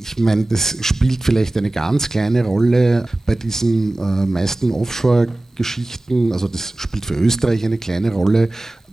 ich meine, das spielt vielleicht eine ganz kleine Rolle bei diesen äh, meisten Offshore-Geschichten. Also das spielt für Österreich eine kleine Rolle.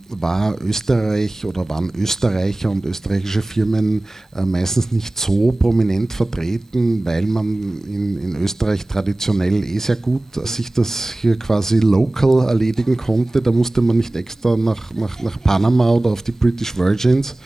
War Österreich oder waren Österreicher und österreichische Firmen äh, meistens nicht so prominent vertreten, weil man in, in Österreich traditionell eh sehr gut sich das hier quasi local erledigen konnte. Da musste man nicht extra nach, nach, nach Panama oder auf die British Virgins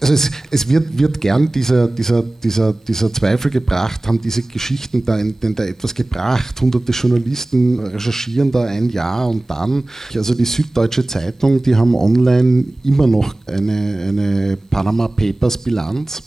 also es, es, wird, wird gern dieser, dieser, dieser, dieser Zweifel gebracht, haben diese Geschichten da, in, denn da etwas gebracht, hunderte Journalisten recherchieren da ein Jahr und dann, also die Süddeutsche Zeitung, die haben online immer noch eine, eine Panama Papers Bilanz.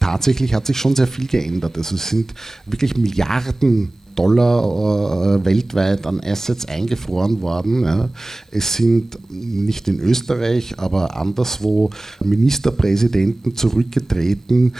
Tatsächlich hat sich schon sehr viel geändert. Also es sind wirklich Milliarden Dollar äh, weltweit an Assets eingefroren worden. Ja. Es sind nicht in Österreich, aber anderswo Ministerpräsidenten zurückgetreten.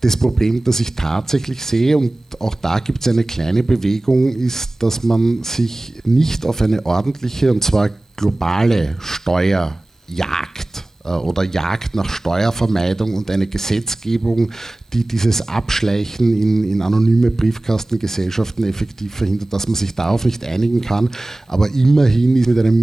Das Problem, das ich tatsächlich sehe, und auch da gibt es eine kleine Bewegung, ist, dass man sich nicht auf eine ordentliche, und zwar globale Steuerjagd äh, oder Jagd nach Steuervermeidung und eine Gesetzgebung, die dieses Abschleichen in, in, anonyme Briefkastengesellschaften effektiv verhindert, dass man sich darauf nicht einigen kann. Aber immerhin ist mit einem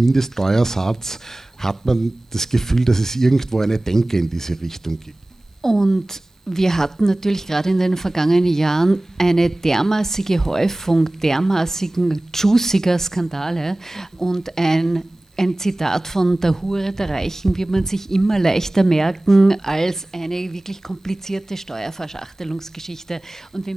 Mindeststeuersatz hat man das Gefühl, dass es irgendwo eine Denke in diese Richtung gibt. Und wir hatten natürlich gerade in den vergangenen Jahren eine dermaßige Häufung dermaßigen juiciger Skandale und ein ein Zitat von Der Hure der Reichen wird man sich immer leichter merken als eine wirklich komplizierte Steuerverschachtelungsgeschichte. Und wir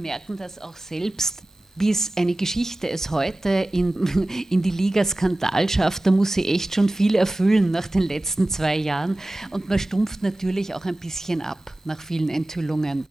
merken das auch selbst bis eine Geschichte es heute in, in die Liga Skandal schafft, da muss sie echt schon viel erfüllen nach den letzten zwei Jahren. Und man stumpft natürlich auch ein bisschen ab nach vielen Enthüllungen.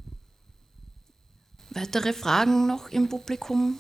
Weitere Fragen noch im Publikum?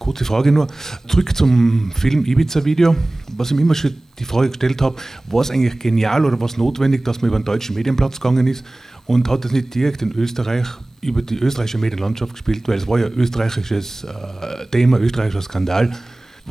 Kurze Frage nur. Zurück zum Film Ibiza-Video. Was ich mir immer schon die Frage gestellt habe, war es eigentlich genial oder war es notwendig, dass man über den deutschen Medienplatz gegangen ist und hat es nicht direkt in Österreich über die österreichische Medienlandschaft gespielt, weil es war ja österreichisches äh, Thema, österreichischer Skandal.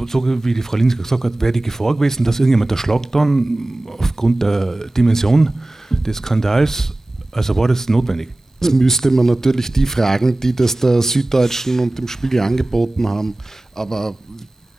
So wie die Frau Linsker gesagt hat, wäre die Gefahr gewesen, dass irgendjemand erschlagt dann aufgrund der Dimension des Skandals. Also war das notwendig? Das müsste man natürlich die fragen, die das der Süddeutschen und dem Spiegel angeboten haben. Aber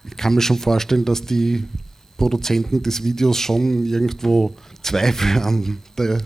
ich kann mir schon vorstellen, dass die Produzenten des Videos schon irgendwo Zweifel an der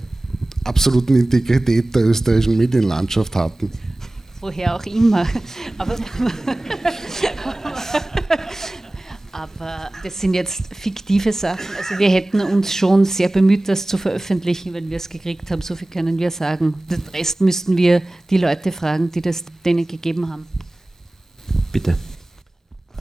absoluten Integrität der österreichischen Medienlandschaft hatten. Woher auch immer. Aber aber das sind jetzt fiktive Sachen. Also wir hätten uns schon sehr bemüht, das zu veröffentlichen, wenn wir es gekriegt haben. So viel können wir sagen. Den Rest müssten wir die Leute fragen, die das denen gegeben haben. Bitte.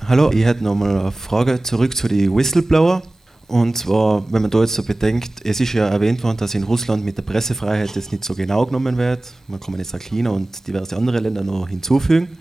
Hallo, ich hätte nochmal eine Frage zurück zu den Whistleblower. Und zwar, wenn man da jetzt so bedenkt, es ist ja erwähnt worden, dass in Russland mit der Pressefreiheit das nicht so genau genommen wird. Man kann jetzt auch China und diverse andere Länder noch hinzufügen.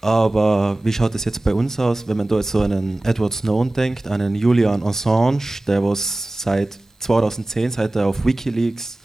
Aber wie schaut es jetzt bei uns aus, wenn man da jetzt so einen Edward Snowden denkt, einen Julian Assange, der was seit 2010, seit er auf Wikileaks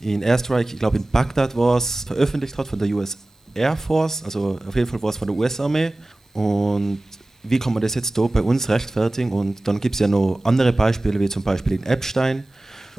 in Airstrike, ich glaube in Bagdad war es, veröffentlicht hat von der US Air Force, also auf jeden Fall war es von der US-Armee. Und wie kann man das jetzt da bei uns rechtfertigen? Und dann gibt es ja noch andere Beispiele, wie zum Beispiel in Epstein.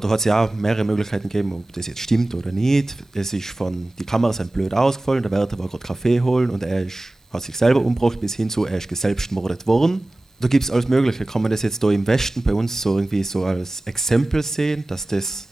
Da hat es ja auch mehrere Möglichkeiten gegeben, ob das jetzt stimmt oder nicht. Es ist von, die Kameras sind blöd ausgefallen, der Wärter war gerade Kaffee holen und er ist hat sich selber umgebracht, bis hin zu, er ist geselbstmordet worden. Da gibt es alles Mögliche. Kann man das jetzt da im Westen bei uns so irgendwie so als Exempel sehen, dass das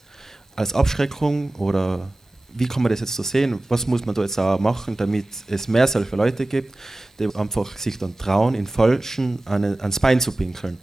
als Abschreckung oder wie kann man das jetzt so sehen? Was muss man da jetzt auch machen, damit es mehr solche Leute gibt, die einfach sich dann trauen, in Falschen ans Bein zu pinkeln?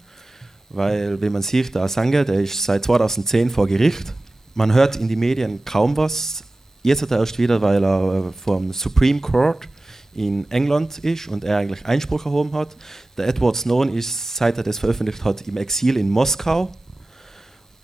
Weil, wenn man sieht, der Assange, der ist seit 2010 vor Gericht man hört in den Medien kaum was. Jetzt hat er erst wieder, weil er vom Supreme Court in England ist und er eigentlich Einspruch erhoben hat. Der Edward Snowden ist, seit er das veröffentlicht hat, im Exil in Moskau.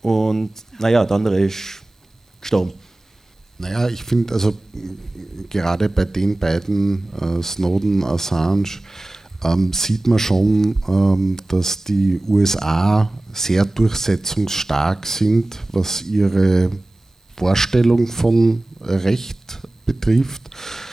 Und naja, der andere ist gestorben. Naja, ich finde, also gerade bei den beiden, äh, Snowden, Assange, ähm, sieht man schon, ähm, dass die USA sehr durchsetzungsstark sind, was ihre Vorstellung von Recht betrifft,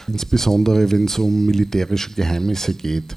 insbesondere wenn es um militärische Geheimnisse geht.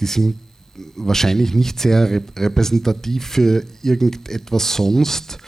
Die sind wahrscheinlich nicht sehr repräsentativ für irgendetwas sonst,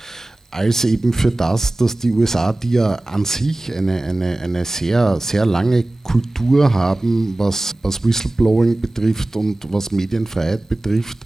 als eben für das, dass die USA, die ja an sich eine, eine, eine sehr, sehr lange Kultur haben, was, was Whistleblowing betrifft und was Medienfreiheit betrifft,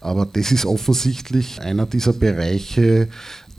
aber das ist offensichtlich einer dieser Bereiche,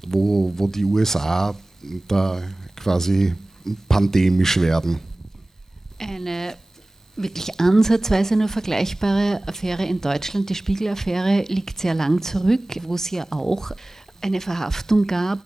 wo, wo die USA da quasi pandemisch werden. Eine wirklich ansatzweise nur vergleichbare Affäre in Deutschland, die Spiegel-Affäre, liegt sehr lang zurück, wo es ja auch eine Verhaftung gab.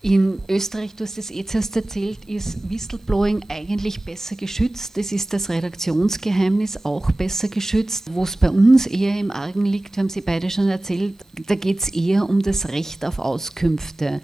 In Österreich, du hast es eh zuerst erzählt, ist Whistleblowing eigentlich besser geschützt. Es ist das Redaktionsgeheimnis auch besser geschützt. Wo es bei uns eher im Argen liegt, haben Sie beide schon erzählt, da geht es eher um das Recht auf Auskünfte.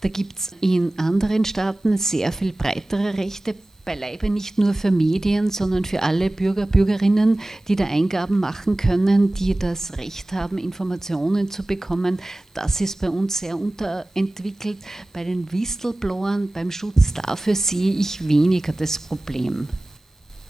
Da gibt es in anderen Staaten sehr viel breitere Rechte beileibe nicht nur für Medien, sondern für alle Bürger, Bürgerinnen, die da Eingaben machen können, die das Recht haben, Informationen zu bekommen. Das ist bei uns sehr unterentwickelt. Bei den Whistleblowern, beim Schutz dafür sehe ich weniger das Problem.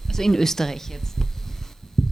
Also in Österreich jetzt.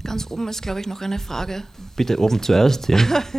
Ganz oben ist, glaube ich, noch eine Frage. Bitte oben zuerst. Ja.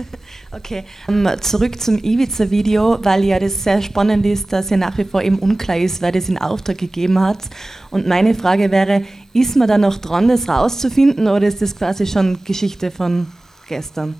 okay, um, ähm, zurück zum Ibiza-Video, weil ja das sehr spannend ist, dass ja nach wie vor eben unklar ist, wer das in Auftrag gegeben hat. Und meine Frage wäre, ist man da noch dran, das rauszufinden oder ist das quasi schon Geschichte von gestern?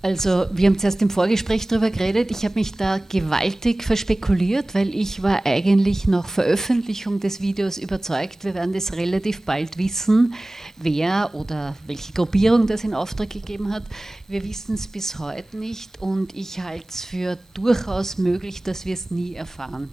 Also wir haben zuerst im Vorgespräch darüber geredet. Ich habe mich da gewaltig verspekuliert, weil ich war eigentlich nach Veröffentlichung des Videos überzeugt, wir werden das relativ bald wissen, wer oder welche Gruppierung das in Auftrag gegeben hat. Wir wissen es bis heute nicht und ich halte es für durchaus möglich, dass wir es nie erfahren.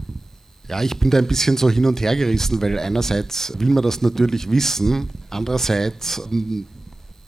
Ja, ich bin da ein bisschen so hin und her gerissen, weil einerseits will man das natürlich wissen, andererseits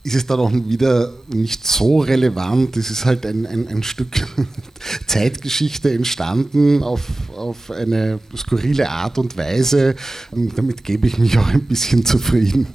ist es dann auch wieder nicht so relevant. Es ist halt ein, ein, ein Stück Zeitgeschichte entstanden auf, auf eine skurrile Art und Weise. Und damit gebe ich mich auch ein bisschen zufrieden.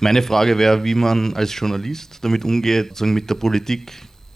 Meine Frage wäre, wie man als Journalist damit umgeht, sozusagen mit der Politik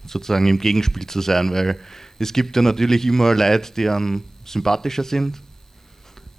sozusagen im Gegenspiel zu sein, weil es gibt ja natürlich immer Leute, die einem sympathischer sind.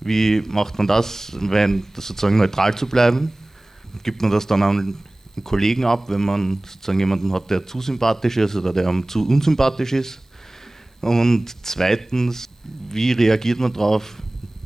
Wie macht man das, wenn das sozusagen neutral zu bleiben? Gibt man das dann an einen Kollegen ab, wenn man sozusagen jemanden hat, der zu sympathisch ist oder der zu unsympathisch ist. Und zweitens, wie reagiert man darauf?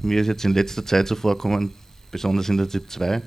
Mir ist jetzt in letzter Zeit so vorkommen, besonders in der ZIP 2,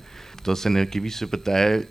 dass eine gewisse Partei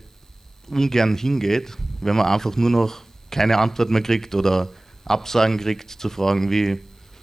ungern hingeht, wenn man einfach nur noch keine Antwort mehr kriegt oder Absagen kriegt, zu fragen, wie,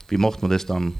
wie macht man das dann?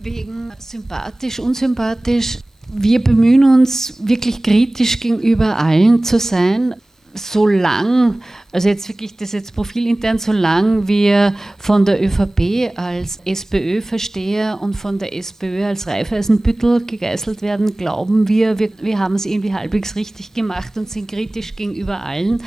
Wegen sympathisch, unsympathisch wir bemühen uns wirklich kritisch gegenüber allen zu sein, solange, also jetzt wirklich das jetzt profilintern, solange wir von der ÖVP als SPÖ-Versteher und von der SPÖ als Raiffeisenbüttel gegeißelt werden, glauben wir, wir, wir haben es irgendwie halbwegs richtig gemacht und sind kritisch gegenüber allen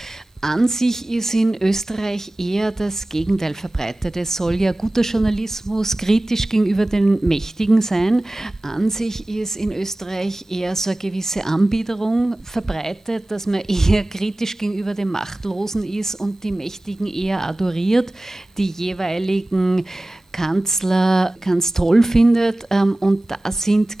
an sich ist in Österreich eher das Gegenteil verbreitet. Es soll ja guter Journalismus kritisch gegenüber den Mächtigen sein. An sich ist in Österreich eher so eine gewisse Anbiederung verbreitet, dass man eher kritisch gegenüber den Machtlosen ist und die Mächtigen eher adoriert. Die jeweiligen Kanzler ganz toll findet. Ähm, und da sind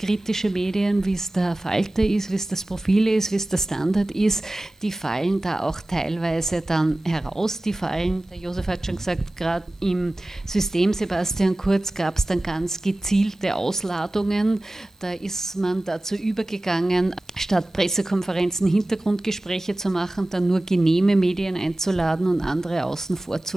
kritische Medien, wie es der Falter ist, wie es das Profil ist, wie es der Standard ist, die fallen da auch teilweise dann heraus. Die fallen, der Josef hat schon gesagt, gerade im System Sebastian Kurz gab es dann ganz gezielte Ausladungen. Da ist man dazu übergegangen, statt Pressekonferenzen Hintergrundgespräche zu machen, dann nur genehme Medien einzuladen und andere außen vor zu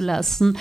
lassen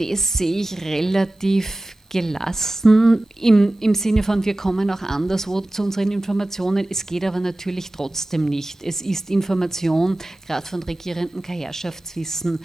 das sehe ich relativ gelassen im, im Sinne von, wir kommen auch anderswo zu unseren Informationen. Es geht aber natürlich trotzdem nicht. Es ist Information, gerade von regierenden Herrschaftswissen.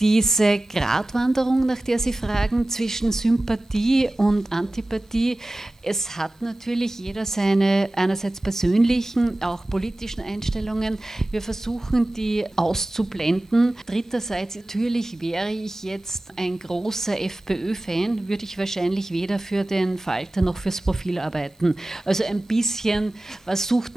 Diese Gratwanderung, nach der Sie fragen, zwischen Sympathie und Antipathie, es hat natürlich jeder seine einerseits persönlichen, auch politischen Einstellungen. Wir versuchen, die auszublenden. Dritterseits, natürlich wäre ich jetzt ein großer FPÖ-Fan, würde ich wahrscheinlich weder für den Falter noch fürs Profil arbeiten. Also ein bisschen, was sucht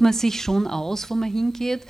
man sich schon aus, wo man hingeht.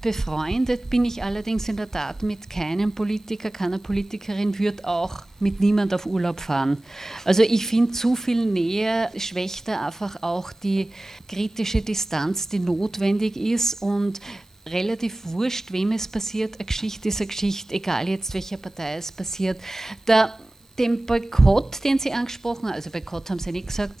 Befreundet bin ich allerdings in der Tat mit keinem Politiker, keiner Politikerin, würde auch mit niemand auf Urlaub fahren. Also ich finde, zu viel Nähe schwächt da einfach auch die kritische Distanz, die notwendig ist und relativ wurscht, wem es passiert. Eine Geschichte ist eine Geschichte, egal jetzt welcher Partei es passiert. Da dem Boykott, den Sie angesprochen haben, also Boykott haben Sie nicht gesagt,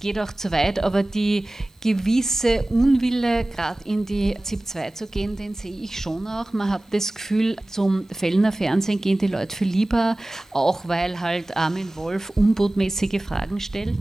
geht auch zu weit, aber die gewisse Unwille, gerade in die ZIP 2 zu gehen, den sehe ich schon auch. Man hat das Gefühl, zum Fellner Fernsehen gehen die Leute viel lieber, auch weil halt Armin Wolf unbotmäßige Fragen stellt.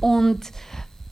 Und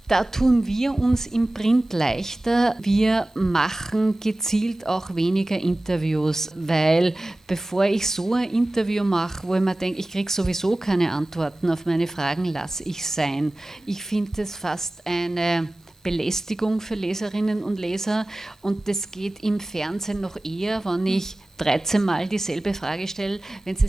da tun wir uns im Print leichter. Wir machen gezielt auch weniger Interviews, weil bevor ich so ein Interview mache, wo ich mir denke, ich kriege sowieso keine Antworten auf meine Fragen, lasse ich sein. Ich finde es fast eine Belästigung für Leserinnen und Leser und das geht im Fernsehen noch eher, wenn ich 13 Mal dieselbe Frage stelle, wenn Sie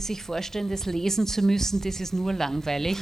sich vorstellen, das lesen zu müssen, das ist nur langweilig.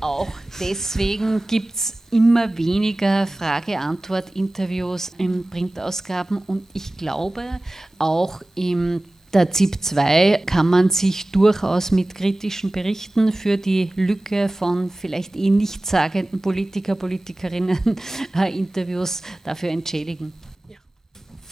Auch deswegen gibt es immer weniger Frage-Antwort-Interviews in Printausgaben und ich glaube, auch im der ZIP 2 kann man sich durchaus mit kritischen Berichten für die Lücke von vielleicht eh nichtssagenden Politiker, Politikerinnen Interviews dafür entschädigen.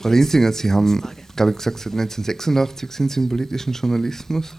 Frau Linsinger, Sie haben, glaube ich, gesagt, seit 1986 sind Sie im politischen Journalismus.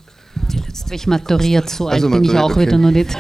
Die letzte ich maturiert, so also alt bin ich auch okay. wieder noch nicht.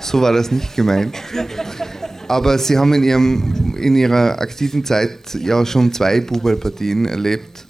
So war das nicht gemeint. Aber Sie haben in, Ihrem, in Ihrer aktiven Zeit ja schon zwei Bubalpartien erlebt,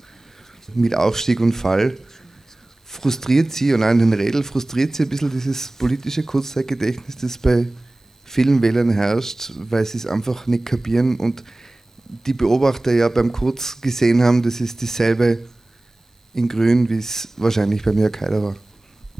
mit Aufstieg und Fall. Frustriert Sie, und auch in den Rädel, frustriert Sie ein bisschen dieses politische Kurzzeitgedächtnis, das bei vielen Wählern herrscht, weil sie es einfach nicht kapieren und die Beobachter ja beim Kurz gesehen haben, das ist dieselbe in Grün, wie es wahrscheinlich bei mir keiner war.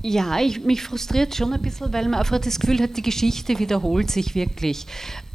Ja, ich, mich frustriert schon ein bisschen, weil man einfach das Gefühl hat, die Geschichte wiederholt sich wirklich.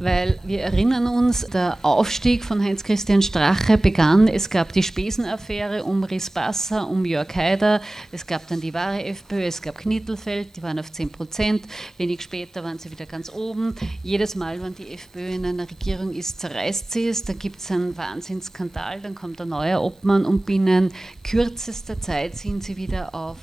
Weil wir erinnern uns, der Aufstieg von Heinz-Christian Strache begann, es gab die Spesenaffäre um Rispasser, um Jörg Haider, es gab dann die wahre FPÖ, es gab Knittelfeld, die waren auf 10 Prozent, wenig später waren sie wieder ganz oben. Jedes Mal, wenn die FPÖ in einer Regierung ist, zerreißt sie es, da gibt es einen Wahnsinnsskandal, dann kommt ein neuer Obmann und binnen kürzester Zeit sind sie wieder auf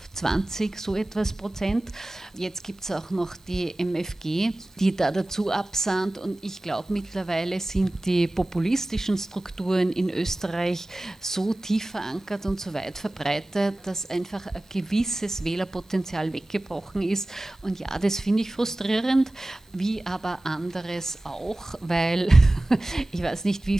20, so etwas Prozent. Jetzt gibt es auch noch die MFG, die da dazu absahnt und ich glaube mittlerweile sind die populistischen Strukturen in Österreich so tief verankert und so weit verbreitet, dass einfach ein gewisses Wählerpotenzial weggebrochen ist. Und ja, das finde ich frustrierend, wie aber anderes auch, weil ich weiß nicht, wie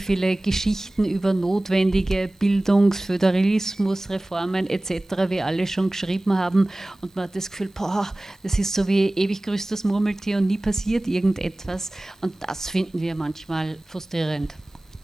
viele Geschichten über notwendige Bildungs-, Föderalismus, Reformen etc. wir alle schon geschrieben haben und man hat das Gefühl, boah, das ist so wie ewig grüßtes Murmeltier und nie passiert irgendetwas. Und das finden wir manchmal frustrierend.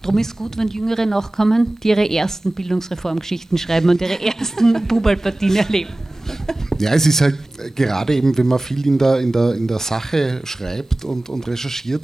Drum ist gut, wenn Jüngere nachkommen, die ihre ersten Bildungsreformgeschichten schreiben und ihre ersten Bubalpartien erleben. Ja, es ist halt gerade eben, wenn man viel in der, in der, in der Sache schreibt und, und recherchiert,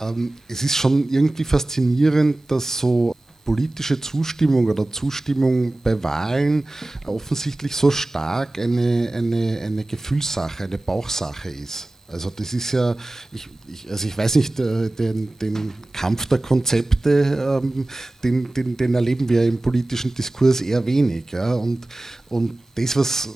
ähm, es ist schon irgendwie faszinierend, dass so politische Zustimmung oder Zustimmung bei Wahlen offensichtlich so stark eine, eine, eine Gefühlssache, eine Bauchsache ist. Also das ist ja, ich, ich, also ich weiß nicht, äh, den, den Kampf der Konzepte, ähm, den, den, den, erleben wir im politischen Diskurs eher wenig. Ja? Und, und das, was,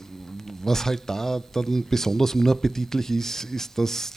was halt da dann besonders unappetitlich ist, ist, dass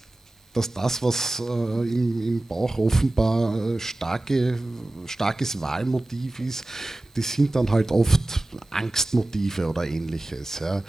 dass das, was äh, im, im, Bauch offenbar äh, starke, starkes Wahlmotiv ist, das sind dann halt oft Angstmotive oder ähnliches. Ja.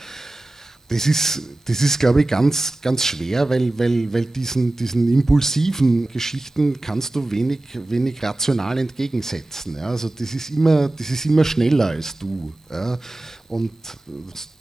Das ist, das ist, glaube ich, ganz, ganz schwer, weil, weil, weil diesen, diesen impulsiven Geschichten kannst du wenig, wenig rational entgegensetzen. Ja. Also das ist, immer, das ist immer schneller als du. Ja. Und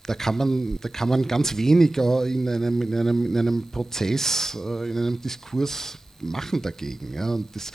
da kann man, da kann man ganz wenig in einem, in einem, in einem Prozess, äh, in einem Diskurs machen dagegen. Ja? Und das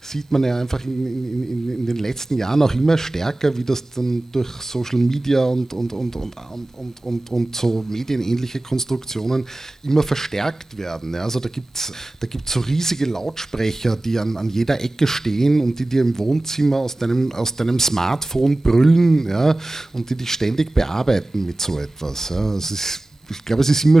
sieht man ja einfach in, in, in, in, den letzten Jahren auch immer stärker, wie das dann durch Social Media und, und, und, und, und, und, und so medienähnliche Konstruktionen immer verstärkt werden. Ja? Also da gibt es da gibt's so riesige Lautsprecher, die an, an jeder Ecke stehen und die dir im Wohnzimmer aus deinem, aus deinem Smartphone brüllen ja? und die dich ständig bearbeiten mit so etwas. Ja? Das ist ich glaube, es ist immer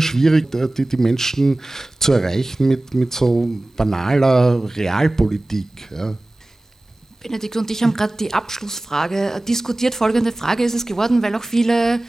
schwierig, die, die Menschen zu erreichen mit, mit so banaler Realpolitik. Ja. Benedikt und ich haben gerade die Abschlussfrage diskutiert. Folgende Frage ist es geworden, weil auch viele.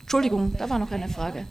Entschuldigung, da war noch eine Frage.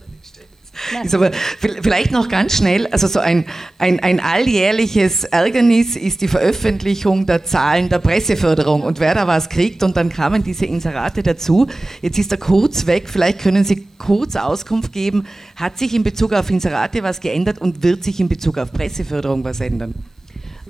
Ist aber vielleicht noch ganz schnell, also so ein, ein, ein alljährliches Ärgernis ist die Veröffentlichung der Zahlen der Presseförderung und wer da was kriegt und dann kamen diese Inserate dazu. Jetzt ist er kurz weg, vielleicht können Sie kurz Auskunft geben, hat sich in Bezug auf Inserate was geändert und wird sich in Bezug auf Presseförderung was ändern?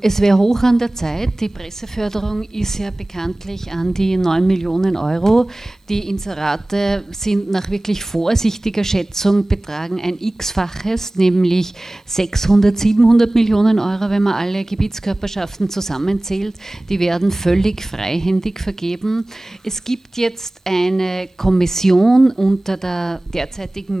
Es wäre hoch an der Zeit. Die Presseförderung ist ja bekanntlich an die 9 Millionen Euro. Die Inserate sind nach wirklich vorsichtiger Schätzung betragen ein x-faches, nämlich 600, 700 Millionen Euro, wenn man alle Gebietskörperschaften zusammenzählt. Die werden völlig freihändig vergeben. Es gibt jetzt eine Kommission unter der derzeitigen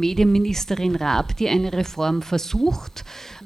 Medienministerin Raab, die eine Reform versucht.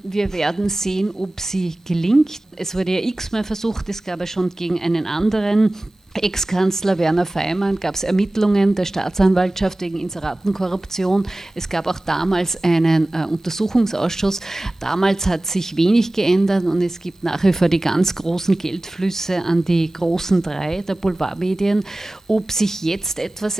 Wir werden sehen, ob sie gelingt. Es wurde ja x-mal versucht, es gab ja schon gegen einen anderen Ex-Kanzler Werner Feimann gab es Ermittlungen der Staatsanwaltschaft wegen Inseratenkorruption. Es gab auch damals einen äh, Untersuchungsausschuss. Damals hat sich wenig geändert und es gibt nach wie vor die ganz großen Geldflüsse an die großen drei der Boulevardmedien. Ob sich jetzt etwas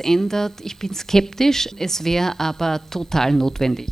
ändert, ich bin skeptisch. Es wäre aber total notwendig.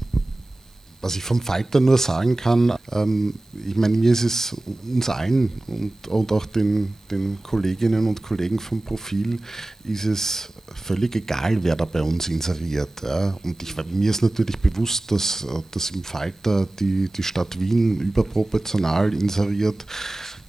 Was ich vom Falter nur sagen kann, ähm, ich meine, mir ist es uns allen und, und auch den, den Kolleginnen und Kollegen vom Profil, ist es völlig egal, wer da bei uns inseriert. Ja. Und ich, mir ist natürlich bewusst, dass, dass im Falter die, die Stadt Wien überproportional inseriert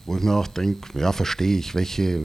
wo ich mir auch denke, ja, verstehe ich, welche,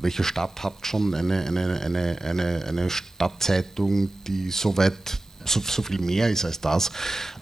welche Stadt hat schon eine, eine, eine, eine, eine Stadtzeitung, die so weit so, so viel mehr ist als das.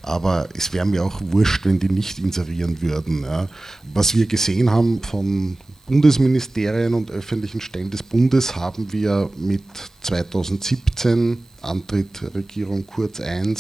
Aber es wäre mir auch wurscht, wenn die nicht inserieren würden. Ja. Was wir gesehen haben von Bundesministerien und öffentlichen Stellen des Bundes, haben wir mit 2017, Antritt Regierung Kurz I,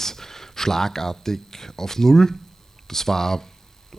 schlagartig auf Null. Das war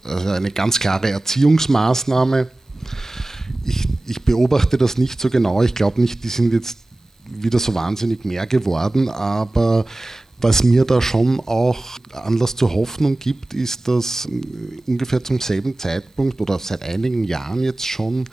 also eine ganz klare Erziehungsmaßnahme. Ich, ich beobachte das nicht so genau. Ich glaube nicht, die sind jetzt wieder so wahnsinnig mehr geworden, aber was mir da schon auch Anlass zur Hoffnung gibt, ist, dass ungefähr zum selben Zeitpunkt oder seit einigen Jahren jetzt schon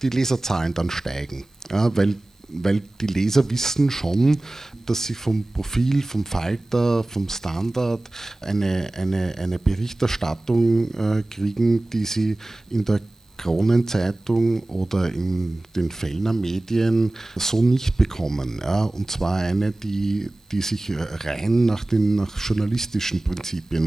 die Leserzahlen dann steigen. Ja, weil, weil die Leser wissen schon, dass sie vom Profil, vom Falter, vom Standard eine, eine, eine Berichterstattung äh, kriegen, die sie in der Kronenzeitung oder in den Fellner Medien so nicht bekommen. Ja? Und zwar eine, die, die sich rein nach den nach journalistischen Prinzipien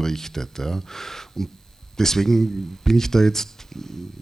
richtet. Ja? Und deswegen bin ich da jetzt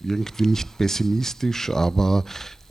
irgendwie nicht pessimistisch, aber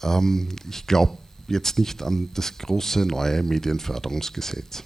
ähm, ich glaube jetzt nicht an das große neue Medienförderungsgesetz.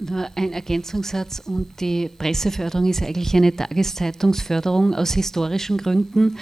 Nur ein Ergänzungssatz und die Presseförderung ist eigentlich eine Tageszeitungsförderung aus historischen Gründen.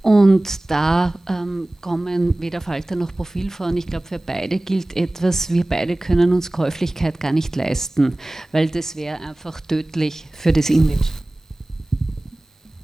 Und da ähm, kommen weder Falter noch Profil vor. Und ich glaube, für beide gilt etwas, wir beide können uns Käuflichkeit gar nicht leisten, weil das wäre einfach tödlich für das Image.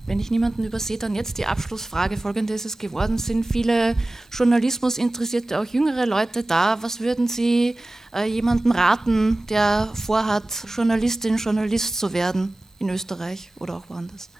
Wenn ich niemanden übersehe, dann jetzt die Abschlussfrage. Folgende ist es geworden. Sind viele Journalismus interessierte, auch jüngere Leute da? Was würden Sie äh, jemandem raten, der vorhat, Journalistin, Journalist zu werden in Österreich oder auch woanders?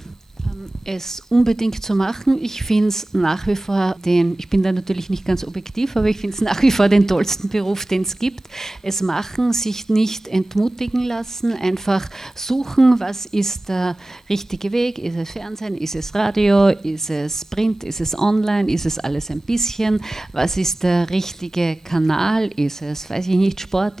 Es unbedingt zu machen. Ich finde es nach wie vor den, ich bin da natürlich nicht ganz objektiv, aber ich finde es nach wie vor den tollsten Beruf, den es gibt. Es machen, sich nicht entmutigen lassen, einfach suchen, was ist der richtige Weg. Ist es Fernsehen, ist es Radio, ist es Print, ist es Online, ist es alles ein bisschen? Was ist der richtige Kanal? Ist es, weiß ich nicht, Sport,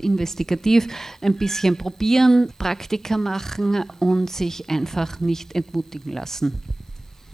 investigativ? Ein bisschen probieren, Praktika machen und sich einfach nicht entmutigen lassen.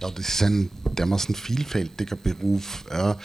Ja, das ist ein dermaßen vielfältiger Beruf, ja,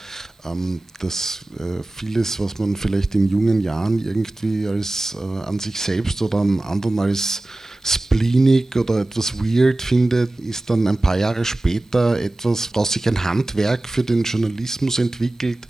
ähm, dass äh, vieles, was man vielleicht in jungen Jahren irgendwie als äh, an sich selbst oder an anderen als spleenig oder etwas weird findet, ist dann ein paar Jahre später etwas, woraus sich ein Handwerk für den Journalismus entwickelt.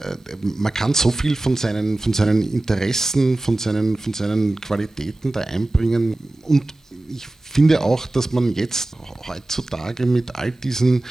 Äh, man kann so viel von seinen, von seinen Interessen, von seinen, von seinen Qualitäten da einbringen. Und ich finde auch, dass man jetzt heutzutage mit all diesen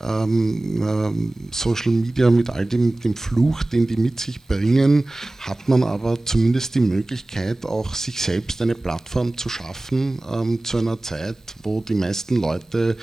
ähm, ähm, Social Media, mit all dem, dem Fluch, den die mit sich bringen, hat man aber zumindest die Möglichkeit, auch sich selbst eine Plattform zu schaffen ähm, zu einer Zeit, wo die meisten Leute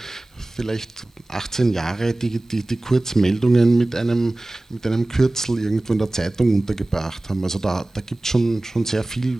vielleicht 18 Jahre die, die, die Kurzmeldungen mit einem, mit einem Kürzel irgendwo in der Zeitung untergebracht haben. Also da, da gibt es schon, schon sehr viel,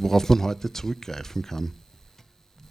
worauf man heute zurückgreifen kann.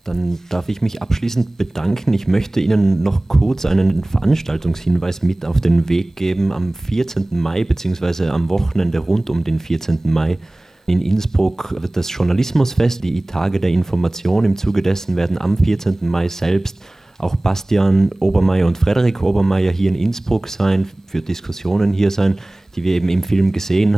Dann darf ich mich abschließend bedanken. Ich möchte Ihnen noch kurz einen Veranstaltungshinweis mit auf den Weg geben. Am 14. Mai bzw. am Wochenende rund um den 14. Mai in Innsbruck wird das Journalismusfest, die Tage der Information. Im Zuge dessen werden am 14. Mai selbst auch Bastian Obermeier und Frederik Obermeier hier in Innsbruck sein, für Diskussionen hier sein, die wir eben im Film gesehen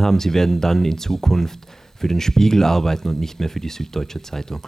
haben. Sie werden dann in Zukunft für den Spiegel arbeiten und nicht mehr für die Süddeutsche Zeitung.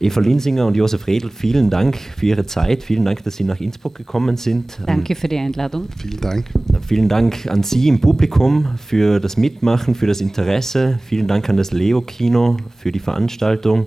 Eva Linsinger und Josef Redl, vielen Dank für Ihre Zeit. Vielen Dank, dass Sie nach Innsbruck gekommen sind. Danke für die Einladung. Vielen Dank. Vielen Dank an Sie im Publikum für das Mitmachen, für das Interesse. Vielen Dank an das Leo Kino für die Veranstaltung.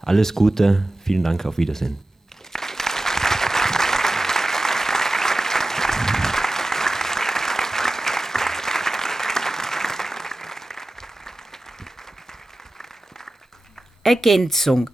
Alles Gute. Vielen Dank. Auf Wiedersehen. Ergänzung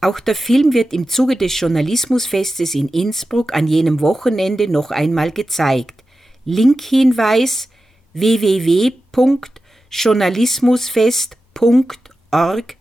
auch der Film wird im Zuge des Journalismusfestes in Innsbruck an jenem Wochenende noch einmal gezeigt. Linkhinweis www.journalismusfest.org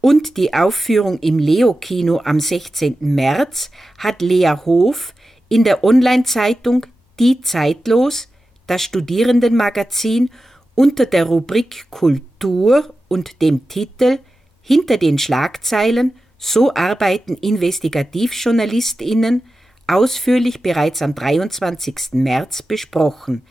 und die Aufführung im Leo-Kino am 16. März hat Lea Hof in der Online-Zeitung Die Zeitlos, das Studierendenmagazin, unter der Rubrik Kultur und dem Titel hinter den Schlagzeilen So arbeiten Investigativjournalistinnen ausführlich bereits am 23. März besprochen.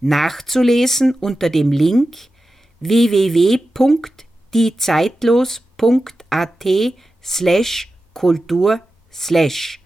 Nachzulesen unter dem Link www.diezeitlos.at slash Kultur slash.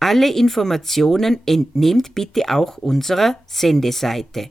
Alle Informationen entnehmt bitte auch unserer Sendeseite.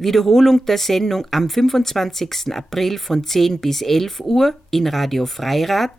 Wiederholung der Sendung am 25. April von 10 bis 11 Uhr in Radio Freirad,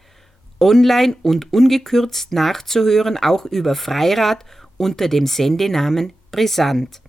online und ungekürzt nachzuhören, auch über Freirad unter dem Sendenamen Brisant.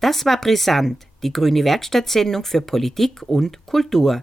Das war Brisant, die grüne Werkstattsendung für Politik und Kultur.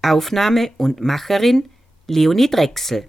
Aufnahme und Macherin Leonie Drechsel.